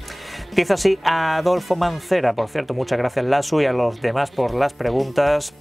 Dice así Adolfo Mancera, por cierto, muchas gracias Lasu y a los demás por las preguntas.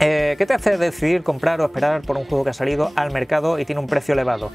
Eh, ¿Qué te hace decidir comprar o esperar por un juego que ha salido al mercado y tiene un precio elevado?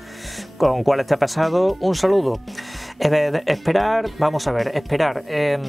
¿Con cuál te ha pasado? Un saludo. Esperar, vamos a ver, esperar. Em,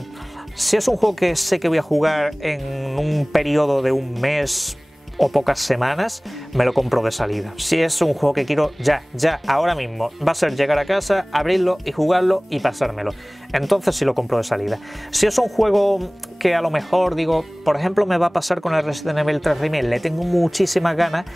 si es un juego que sé que voy a jugar en un periodo de un mes o pocas semanas, me lo compro de salida. Si es un juego que quiero ya, ya, ahora mismo, va a ser llegar a casa, abrirlo y jugarlo y pasármelo entonces sí lo compro de salida. Si es un juego que a lo mejor digo, por ejemplo, me va a pasar con el Resident Evil 3 Remake, le tengo muchísimas ganas,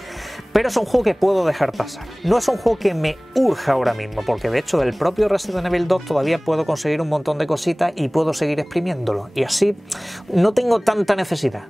pero es un juego que puedo dejar pasar. No es un juego que me urja ahora mismo, porque de hecho del propio Resident Evil 2 todavía puedo conseguir un montón de cositas y puedo seguir exprimiéndolo. Y así no tengo tanta necesidad.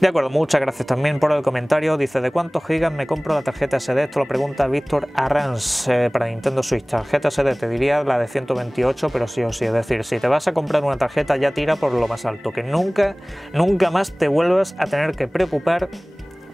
De acuerdo, muchas gracias también por el comentario. Dice, ¿de cuántos gigas me compro la tarjeta SD? Esto lo pregunta Víctor Arranz eh, para Nintendo Switch. Tarjeta SD, te diría la de 128, pero sí o sí, es decir, si te vas a comprar una tarjeta ya tira por lo más alto, que nunca, nunca más te vuelvas a tener que preocupar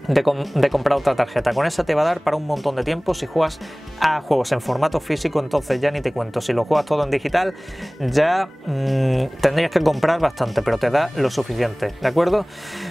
de, comprar otra tarjeta. Con esa te va a dar para un montón de tiempo. Si juegas a juegos en formato físico, entonces ya ni te cuento. Si lo juegas todo en digital, ya mm, tendrías que comprar bastante, pero te da lo suficiente, ¿de acuerdo?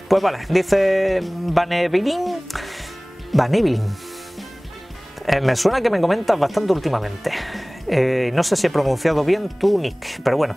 Pues vale, dice Vanevilin. Eh, me suena que me comentas bastante últimamente. Eh, no sé si he pronunciado bien tu nick, pero bueno.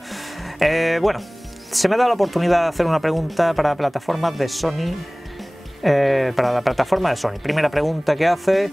Eh, bueno, se me da la oportunidad de hacer una pregunta para plataformas de Sony. Para la plataforma de Sony. Primera pregunta que hace.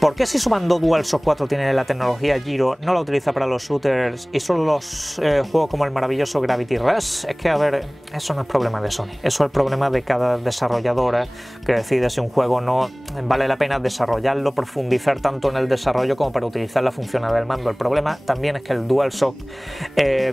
¿Por qué si su mando DualShock 4 tiene la tecnología Giro no la utiliza para los shooters y solo los eh, juegos como el maravilloso Gravity Rush? Es que, a ver, eso no es problema de Sony, eso es el problema de cada desarrolladora que decide si un juego no vale la pena desarrollarlo, profundizar tanto en el desarrollo como para utilizar la funcionalidad del mando. El problema también es que el DualShock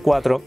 4 eh,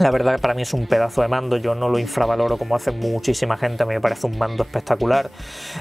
la verdad para mí es un pedazo de mando, yo no lo infravaloro como hace muchísima gente, a mí me parece un mando espectacular.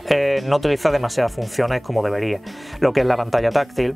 Eh, no utiliza demasiadas funciones como debería. Lo que es la pantalla táctil,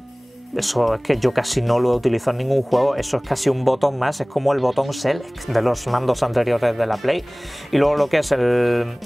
eso es que yo casi no lo he utilizado en ningún juego, eso es casi un botón más, es como el botón Select de los mandos anteriores de la Play. Y luego lo que es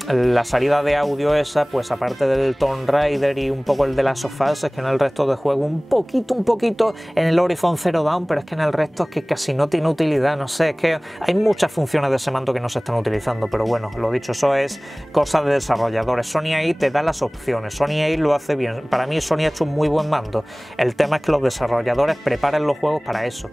la salida de audio esa, pues aparte del Tomb Raider y un poco el de las sofás, es que en el resto de juego un poquito, un poquito en el Horizon Zero Dawn, pero es que en el resto es que casi no tiene utilidad, no sé, es que hay muchas funciones de ese mando que no se están utilizando, pero bueno, lo dicho, eso es cosa de desarrolladores. Sony ahí te da las opciones, Sony ahí lo hace bien. Para mí Sony ha hecho un muy buen mando. El tema es que los desarrolladores preparen los juegos para eso.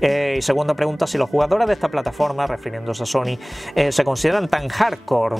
Eh, y segunda pregunta, si los jugadores de esta plataforma, refiriéndose a Sony, eh, se consideran tan hardcore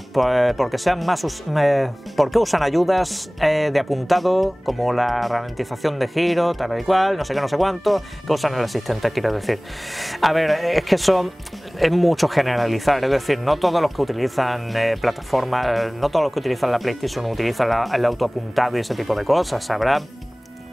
porque sean más eh, porque usan ayudas de apuntado como la ralentización de giro, tal y cual, no sé qué, no sé cuánto, que usan el asistente, quiero decir. A ver, es que eso es mucho generalizar, es decir, no todos los que utilizan plataformas, no todos los que utilizan la PlayStation utilizan el autoapuntado y ese tipo de cosas. Habrá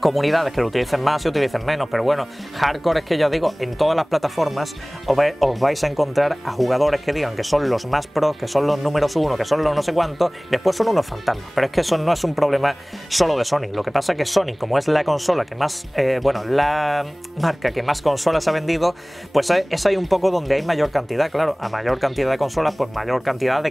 comunidades que lo utilicen más y utilicen menos, pero bueno, hardcore es que ya digo, en todas las plataformas os, vais a encontrar a jugadores que digan que son los más pros, que son los números uno, que son los no sé cuántos, después son unos fantasmas, pero es que eso no es un problema solo de Sony, lo que pasa es que Sony, como es la consola que más, eh, bueno, la marca que más consolas ha vendido, pues es ahí un poco donde hay mayor cantidad, claro, a mayor cantidad de consolas, pues mayor cantidad de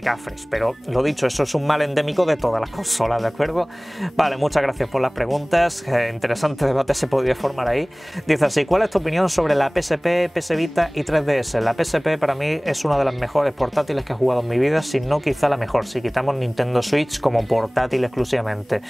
cafres, pero lo dicho, eso es un mal endémico de todas las consolas, ¿de acuerdo? Vale, muchas gracias por las preguntas. Interesante debate se podría formar ahí. Dice así, ¿cuál es tu opinión sobre la PSP, PS Vita y 3DS? La PSP para mí es una de las mejores portátiles que he jugado en mi vida, si no quizá la mejor, si quitamos Nintendo Switch como portátil exclusivamente.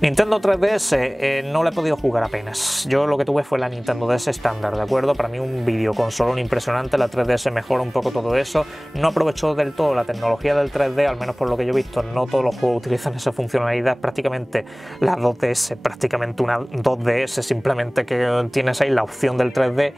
Nintendo 3DS eh, no la he podido jugar apenas. Yo lo que tuve fue la Nintendo DS estándar, ¿de acuerdo? Para mí un un impresionante, la 3DS mejora un poco todo eso. No aprovechó del todo la tecnología del 3D, al menos por lo que yo he visto, no todos los juegos utilizan esa funcionalidad, prácticamente la 2DS, prácticamente una 2DS, simplemente que tienes ahí la opción del 3D.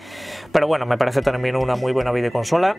Pero bueno, me parece también una muy buena videoconsola.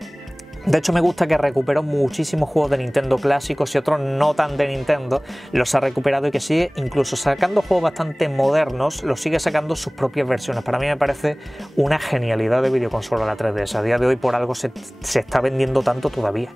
De hecho me gusta que recuperó muchísimos juegos de Nintendo clásicos y otros no tan de Nintendo, los ha recuperado y que sigue incluso sacando juegos bastante modernos, los sigue sacando sus propias versiones. Para mí me parece una genialidad de videoconsola la 3DS. A día de hoy por algo se, se está vendiendo tanto todavía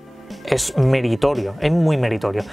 es meritorio, es muy meritorio.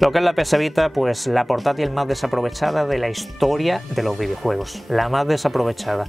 Lo que es la PS Vita, pues la portátil más desaprovechada de la historia de los videojuegos, la más desaprovechada.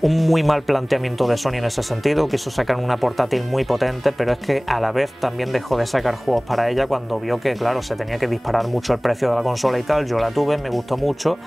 Un muy mal planteamiento de Sony en ese sentido, quiso sacar una portátil muy potente, pero es que a la vez también dejó de sacar juegos para ella cuando vio que, claro, se tenía que disparar mucho el precio de la consola y tal. Yo la tuve, me gustó mucho.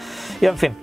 Y en fin,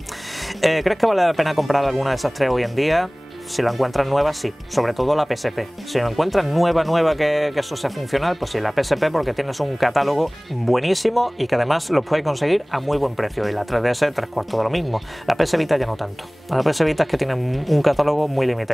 eh, ¿crees que vale la pena comprar alguna de esas tres hoy en día? Si la encuentran nueva, sí, sobre todo la PSP. Si la encuentran nueva, nueva, que, eso sea funcional, pues sí, la PSP porque tienes un catálogo buenísimo y que además lo puedes conseguir a muy buen precio. Y la 3DS, tres cuartos de lo mismo. La PS Vita ya no tanto. La PS Vita es que tiene un catálogo muy limitado.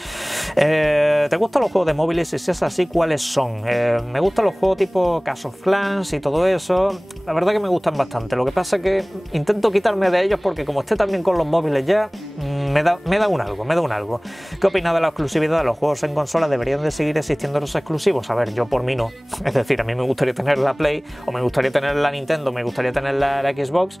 Eh, ¿Te gustan los juegos de móviles? Y si es así, ¿cuáles son? Eh, me gustan los juegos tipo Cash of Clans y todo eso. La verdad que me gustan bastante. Lo que pasa es que intento quitarme de ellos porque como esté también con los móviles ya, mm, me da, me da un algo, me da un algo. ¿Qué opinas de la exclusividad de los juegos en consola? ¿Deberían de seguir existiendo los exclusivos? A ver, yo por mí no. Es decir, a mí me gustaría tener la Play o me gustaría tener la Nintendo, me gustaría tener la Xbox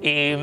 y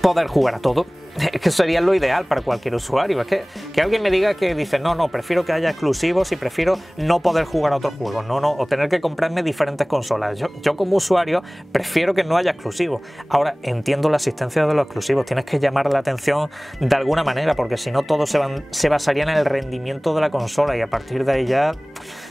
poder jugar a todo es que sería lo ideal para cualquier usuario. Es que, alguien me diga que dice, no, no, prefiero que haya exclusivos y prefiero no poder jugar a otros juegos, no, no, o tener que comprarme diferentes consolas. Yo, yo como usuario prefiero que no haya exclusivos. Ahora, entiendo la existencia de los exclusivos, tienes que llamar la atención de alguna manera, porque si no todo se, van, se basaría en el rendimiento de la consola y a partir de ahí ya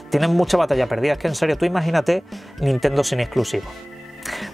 tienes mucha batalla perdida. Es que en serio, tú imagínate Nintendo sin exclusivo.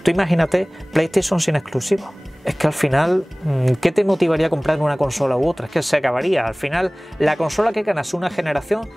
Tú imagínate PlayStation sin exclusivo es que al final, mm, ¿qué te motivaría a comprar una consola u otra? Es que se acabaría. Al final, la consola que ganas una generación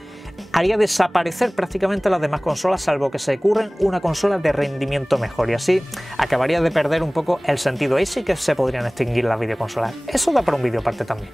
haría desaparecer prácticamente las demás consolas, salvo que se curren una consola de rendimiento mejor. Y así acabaría de perder un poco el sentido. Ahí sí que se podrían extinguir las videoconsolas. Eso da para un vídeo aparte también.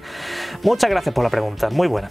Muchas gracias por la pregunta, muy buena.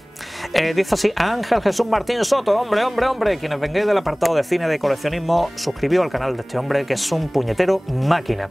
Eh, dice así, Ángel Jesús Martín Soto, hombre, hombre, hombre, quienes vengáis del apartado de cine de coleccionismo, suscribió al canal de este hombre que es un puñetero máquina.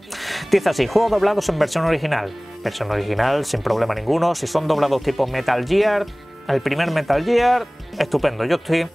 Dice así, juegos en versión original. Versión original sin problema ninguno. Si son doblados tipo Metal Gear, el primer Metal Gear, estupendo. Yo estoy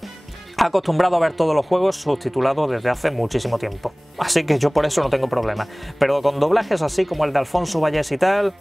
acostumbrado a ver todos los juegos subtitulados desde hace muchísimo tiempo. Así que yo por eso no tengo problema. Pero con doblajes así como el de Alfonso Valles y tal,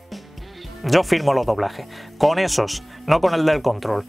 yo firmo los doblajes. Con esos, no con el del control.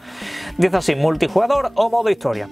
Dice así, multijugador o modo historia.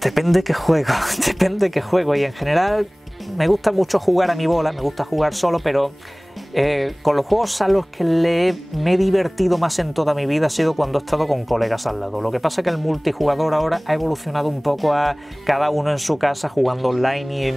Depende qué juego, depende qué juego. Y en general me gusta mucho jugar a mi bola, me gusta jugar solo, pero eh, con los juegos a los que le me he divertido más en toda mi vida ha sido cuando he estado con colegas al lado. Lo que pasa es que el multijugador ahora ha evolucionado un poco a cada uno en su casa jugando online y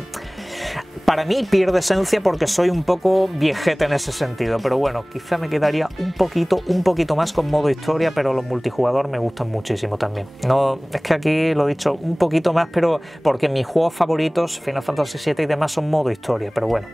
para mí pierde esencia porque soy un poco viejete en ese sentido, pero bueno, quizá me quedaría un poquito, un poquito más con modo historia, pero los multijugador me gustan muchísimo también. No, es que aquí lo he dicho un poquito más, pero porque mis juegos favoritos, Final Fantasy VII y demás, son modo historia, pero bueno.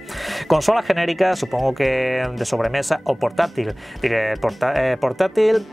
Consola genérica, supongo que de sobremesa o portátil. Diré eh, portátil,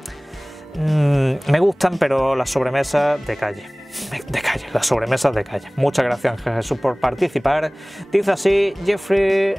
mm, me gustan, pero las sobremesas de calle de calle, las sobremesas de calle. Muchas gracias Jesús por participar. Dice así Jeffrey,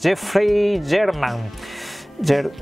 Jeffrey German.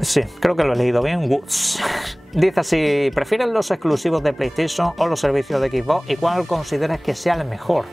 sí, creo que lo he leído bien. Woods. Dice así, ¿prefieren los exclusivos de PlayStation o los servicios de Xbox? ¿Y cuál consideras que sea el mejor?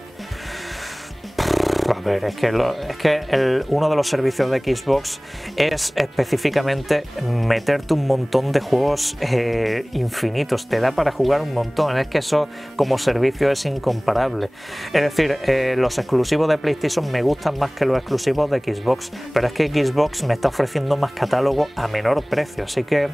Ver, es que, es que uno de los servicios de Xbox es específicamente meterte un montón de juegos eh, infinitos, te da para jugar un montón, es que eso como servicio es incomparable. Es decir, eh, los exclusivos de PlayStation me gustan más que los exclusivos de Xbox, pero es que Xbox me está ofreciendo más catálogo a menor precio, así que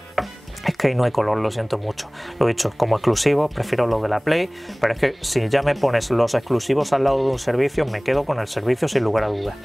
es que no hay color, lo siento mucho. Lo dicho, como exclusivo prefiero lo de la Play, pero es que si ya me pones los exclusivos al lado de un servicio, me quedo con el servicio sin lugar a dudas.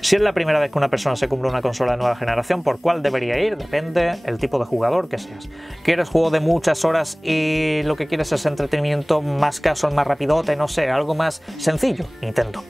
Si es la primera vez que una persona se cumple una consola de nueva generación, ¿por cuál debería ir? Depende el tipo de jugador que seas. ¿Quieres juego de muchas horas y lo que quieres es entretenimiento más casual, más rapidote, no sé, algo más sencillo? Nintendo.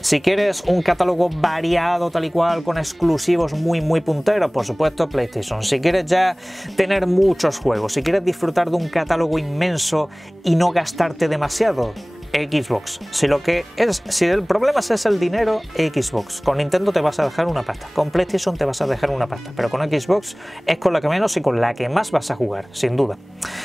Si quieres un catálogo variado tal y cual, con exclusivos muy muy punteros, por supuesto PlayStation. Si quieres ya tener muchos juegos, si quieres disfrutar de un catálogo inmenso y no gastarte demasiado, Xbox. Si lo que es, si el problema es el dinero, Xbox. Con Nintendo te vas a dejar una pasta, con PlayStation te vas a dejar una pasta, pero con Xbox es con la que menos y con la que más vas a jugar, sin duda.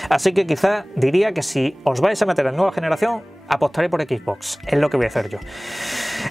Así que quizá diría que si os vais a meter en nueva generación, apostaré por Xbox, es lo que voy a hacer yo.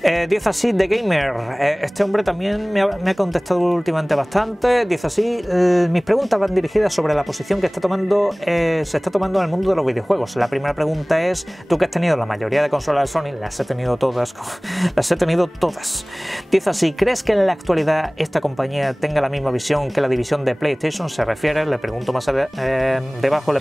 Eh, dice así, The Gamer, eh, este hombre también me ha, contestado últimamente bastante, dice así, eh, mis preguntas van dirigidas sobre la posición que está tomando, se está tomando en el mundo de los videojuegos. La primera pregunta es, tú que has tenido la mayoría de consolas de Sony, las he tenido todas, las he tenido todas. Dice así, ¿crees que en la actualidad esta compañía tenga la misma visión que la división de PlayStation? Se refiere, le pregunto más debajo, le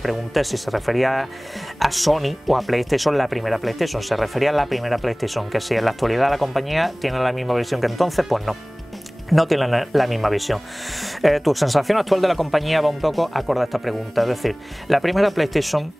pregunté si se refería a Sony o a PlayStation la primera PlayStation, se refería a la primera PlayStation, que si en la actualidad la compañía tiene la misma visión que entonces, pues no. No tiene la misma visión. Eh, tu sensación actual de la compañía va un poco acorde a esta pregunta. Es decir, la primera PlayStation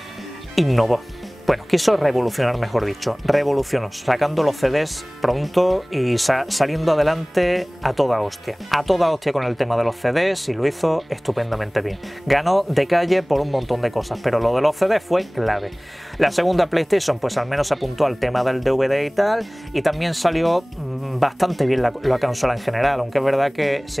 innovó, bueno, quiso revolucionar, mejor dicho, revolucionó, sacando los CDs pronto y saliendo adelante a toda hostia. A toda hostia con el tema de los CDs y lo hizo estupendamente bien. Ganó de calle por un montón de cosas, pero lo de los CDs fue clave. La segunda PlayStation, pues al menos apuntó al tema del DVD y tal, y también salió mm, bastante bien la, consola en general, aunque es verdad que se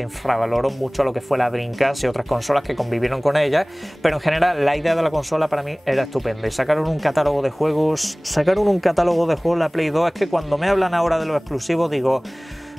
infravaloró mucho lo que fue la Dreamcast y otras consolas que convivieron con ella, pero en general la idea de la consola para mí era estupenda y sacaron un catálogo de juegos, sacaron un catálogo de juegos la Play 2, es que cuando me hablan ahora de los exclusivos digo,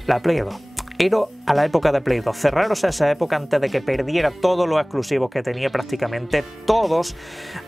la Play 2. Iros a la época de Play 2, cerraros a esa época antes de que perdiera todos los exclusivos que tenía prácticamente todos,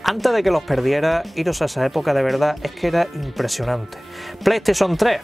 antes de que los perdiera, iros a esa época de verdad, es que era impresionante. PlayStation 3,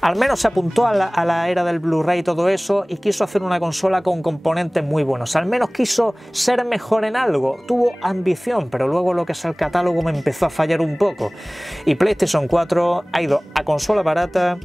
al menos se apuntó a la, era del Blu-ray y todo eso y quiso hacer una consola con componentes muy buenos. Al menos quiso ser mejor en algo, tuvo ambición, pero luego lo que es el catálogo me empezó a fallar un poco. Y PlayStation 4 ha ido a consola barata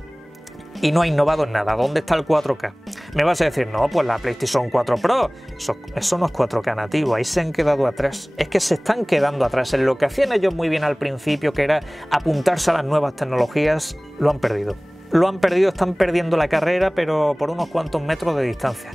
y no ha innovado en nada. ¿Dónde está el 4K? Me vas a decir, no, pues la PlayStation 4 Pro, eso, eso no es 4K nativo, ahí se han quedado atrás. Es que se están quedando atrás en lo que hacían ellos muy bien al principio, que era apuntarse a las nuevas tecnologías, lo han perdido. Lo han perdido, están perdiendo la carrera, pero por unos cuantos metros de distancia.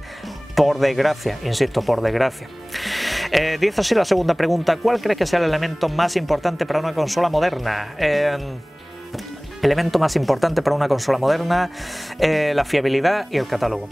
Por desgracia, insisto, por desgracia. Eh, dice así la segunda pregunta, ¿cuál crees que sea el elemento más importante para una consola moderna? Eh, elemento más importante para una consola moderna, eh, la fiabilidad y el catálogo.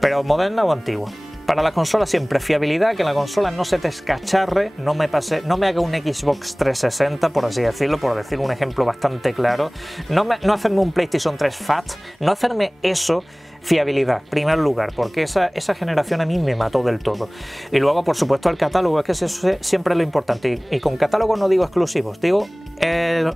Pero moderna o antigua. Para la consola siempre fiabilidad, que la consola no se te escacharre, no me pase, no me haga un Xbox 360, por así decirlo, por decir un ejemplo bastante claro, no, no hacerme un PlayStation 3 Fat, no hacerme eso Fiabilidad, primer lugar, porque esa, esa generación a mí me mató del todo. Y luego, por supuesto, el catálogo, es que eso es siempre lo importante. Y, con catálogo no digo exclusivos, digo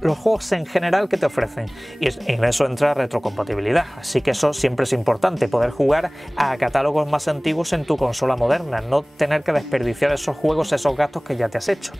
los juegos en general que te ofrecen. Y, en eso entra retrocompatibilidad. Así que eso siempre es importante, poder jugar a catálogos más antiguos en tu consola moderna, no tener que desperdiciar esos juegos, esos gastos que ya te has hecho.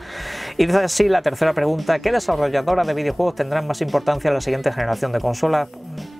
Y así la tercera pregunta, ¿qué desarrolladora de videojuegos tendrán más importancia en la siguiente generación de consolas?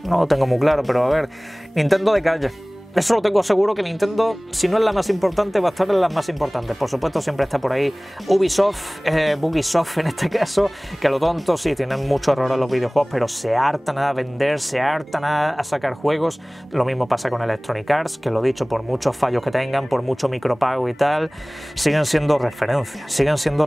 No lo tengo muy claro, pero a ver, Nintendo de calle. Eso lo tengo seguro que Nintendo, si no es la más importante, va a estar en las más importantes. Por supuesto, siempre está por ahí Ubisoft, eh, Bugisoft en este caso, que a lo tonto sí tienen mucho error en los videojuegos, pero se hartan a vender, se hartan a, sacar juegos. Lo mismo pasa con Electronic Arts, que lo dicho, por muchos fallos que tengan, por mucho micropago y tal, siguen siendo referencias, siguen siendo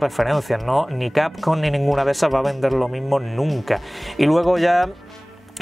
referencias, ¿no? Ni Capcom ni ninguna de esas va a vender lo mismo nunca. Y luego ya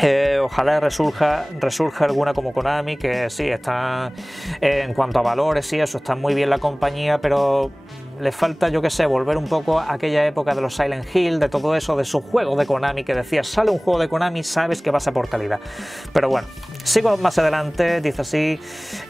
eh, ojalá resurja, resurja alguna como Konami, que sí, está eh, en cuanto a valores y eso, está muy bien la compañía, pero le falta, yo qué sé, volver un poco a aquella época de los Silent Hill, de todo eso, de su juego de Konami, que decía, sale un juego de Konami, sabes que vas a por calidad. Pero bueno, sigo más adelante, dice así,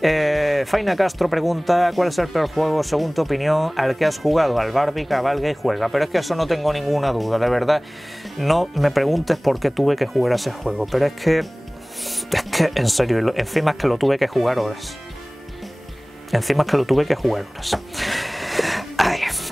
eh, Faina Castro pregunta, ¿cuál es el peor juego, según tu opinión, al que has jugado? Al Barbie, cabalga y juega. Pero es que eso no tengo ninguna duda, de verdad. No me preguntes por qué tuve que jugar a ese juego, pero es que, es que, en serio, encima es que lo tuve que jugar horas. Encima es que lo tuve que jugar horas.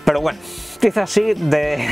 Pero bueno, dice así de,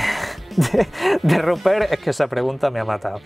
de, Rupert, es que esa pregunta me ha matado.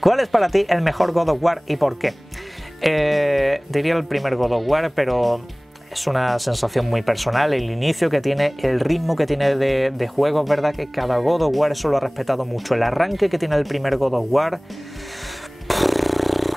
¿Cuál es para ti el mejor God of War y por qué? Eh, diría el primer God of War, pero es una sensación muy personal. El inicio que tiene, el ritmo que tiene de, de juego, es verdad que cada God of War eso lo ha respetado mucho. El arranque que tiene el primer God of War,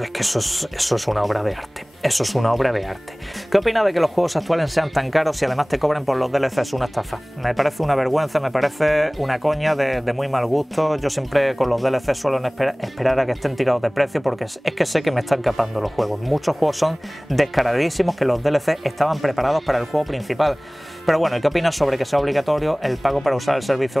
es que eso eso es una obra de arte. Eso es una obra de arte. ¿Qué opina de que los juegos actuales sean tan caros y además te cobren por los DLCs una estafa? Me parece una vergüenza, me parece una coña de, muy mal gusto. Yo siempre con los DLCs suelo esperar a que estén tirados de precio porque es, que sé que me están capando los juegos. Muchos juegos son descaradísimos que los DLCs estaban preparados para el juego principal. Pero bueno, qué opinas sobre que sea obligatorio el pago para usar el servicio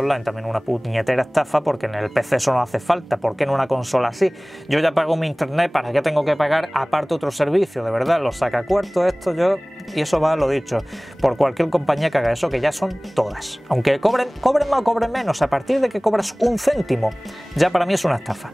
online? También una puñetera estafa porque en el PC eso no hace falta. ¿Por qué en una consola así? Yo ya pago mi internet, ¿para qué tengo que pagar aparte otro servicio? De verdad, los saca cuarto esto yo... Y eso va, lo dicho, por cualquier compañía que haga eso, que ya son todas. Aunque cobren, cobren más o cobren menos, a partir de que cobras un céntimo, ya para mí es una estafa.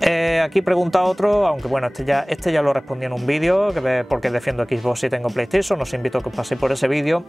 Eh, aquí pregunta otro, aunque bueno, este ya, este ya lo respondí en un vídeo, porque defiendo Xbox y tengo PlayStation, os invito a que os paséis por ese vídeo.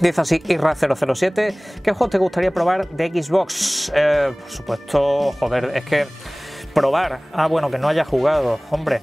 Dice así Irra007, ¿qué juego te gustaría probar de Xbox? Eh, por supuesto, joder, es que probar, ah bueno, que no haya jugado, hombre,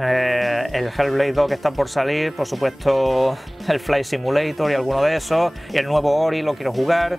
eh, el Hellblade 2 que está por salir, por supuesto el Fly Simulator y alguno de esos, y el nuevo Ori lo quiero jugar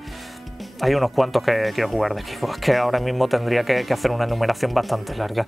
hay unos cuantos que quiero jugar de equipo, es que ahora mismo tendría que, hacer una enumeración bastante larga.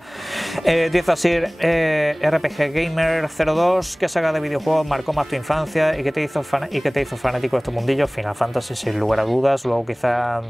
Eh, dice así, eh, RPG Gamer 02, ¿qué saga de videojuegos marcó más tu infancia y qué te hizo, y qué te hizo fanático de este mundillo? Final Fantasy, sin lugar a dudas, luego quizá,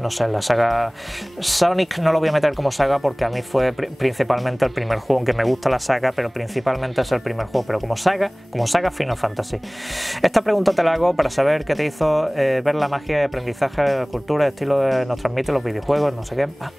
no sé, la saga Sonic no lo voy a meter como saga porque a mí fue principalmente el primer juego, aunque me gusta la saga, pero principalmente es el primer juego, pero como saga, como saga Final Fantasy. Esta pregunta te la hago para saber qué te hizo eh, ver la magia de aprendizaje cultura, estilo de nos transmite los videojuegos, no sé qué. Ah,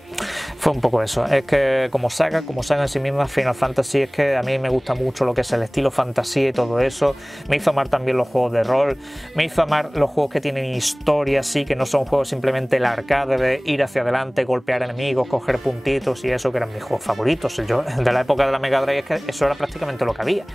fue un poco eso. Es que como saga, como saga en sí misma, Final Fantasy es que a mí me gusta mucho lo que es el estilo fantasía y todo eso. Me hizo amar también los juegos de rol. Me hizo amar los juegos que tienen historia, sí, que no son juegos simplemente el arcade de ir hacia adelante, golpear enemigos, coger puntitos y eso, que eran mis juegos favoritos. Yo, de la época de la Mega Drive, es que eso era prácticamente lo que había.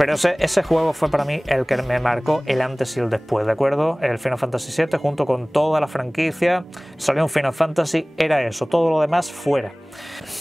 Pero ese, juego fue para mí el que me marcó el antes y el después, ¿de acuerdo? El Final Fantasy VII junto con toda la franquicia, salió un Final Fantasy, era eso, todo lo demás fuera.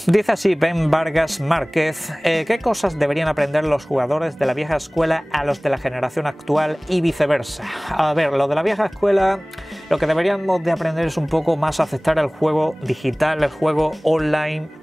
Dice así Ben Vargas Márquez, eh, ¿qué cosas deberían aprender los jugadores de la vieja escuela a los de la generación actual y viceversa? A ver, los de la vieja escuela lo que deberíamos de aprender es un poco más aceptar el juego digital, el juego online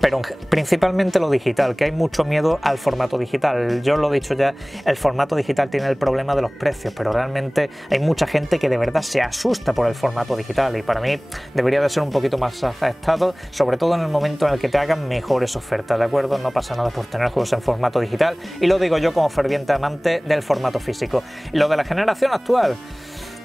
pero principalmente lo digital, que hay mucho miedo al formato digital. Yo lo he dicho ya, el formato digital tiene el problema de los precios, pero realmente hay mucha gente que de verdad se asusta por el formato digital y para mí debería de ser un poquito más aceptado, sobre todo en el momento en el que te hagan mejores ofertas, ¿de acuerdo? No pasa nada por tener juegos en formato digital y lo digo yo como ferviente amante del formato físico. Lo de la generación actual,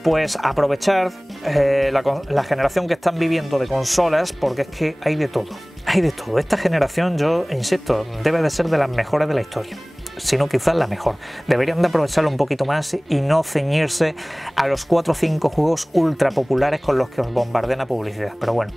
pues aprovechar eh, la generación que están viviendo de consolas porque es que hay de todo hay de todo. Esta generación, yo insisto, debe de ser de las mejores de la historia sino quizás la mejor. Deberían de aprovecharlo un poquito más y no ceñirse a los 4 o 5 juegos ultra populares con los que os bombardean a publicidad. Pero bueno,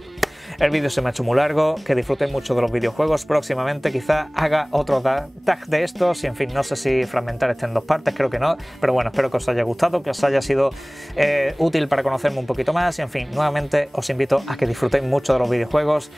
el vídeo se me ha hecho muy largo, que disfrutéis mucho de los videojuegos. Próximamente quizá haga otro tag de estos y en fin, no sé si fragmentar este en dos partes, creo que no. Pero bueno, espero que os haya gustado, que os haya sido eh, útil para conocerme un poquito más y en fin, nuevamente os invito a que disfrutéis mucho de los videojuegos.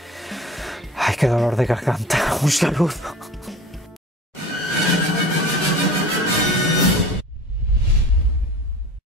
Ay, qué dolor de garganta. Un saludo.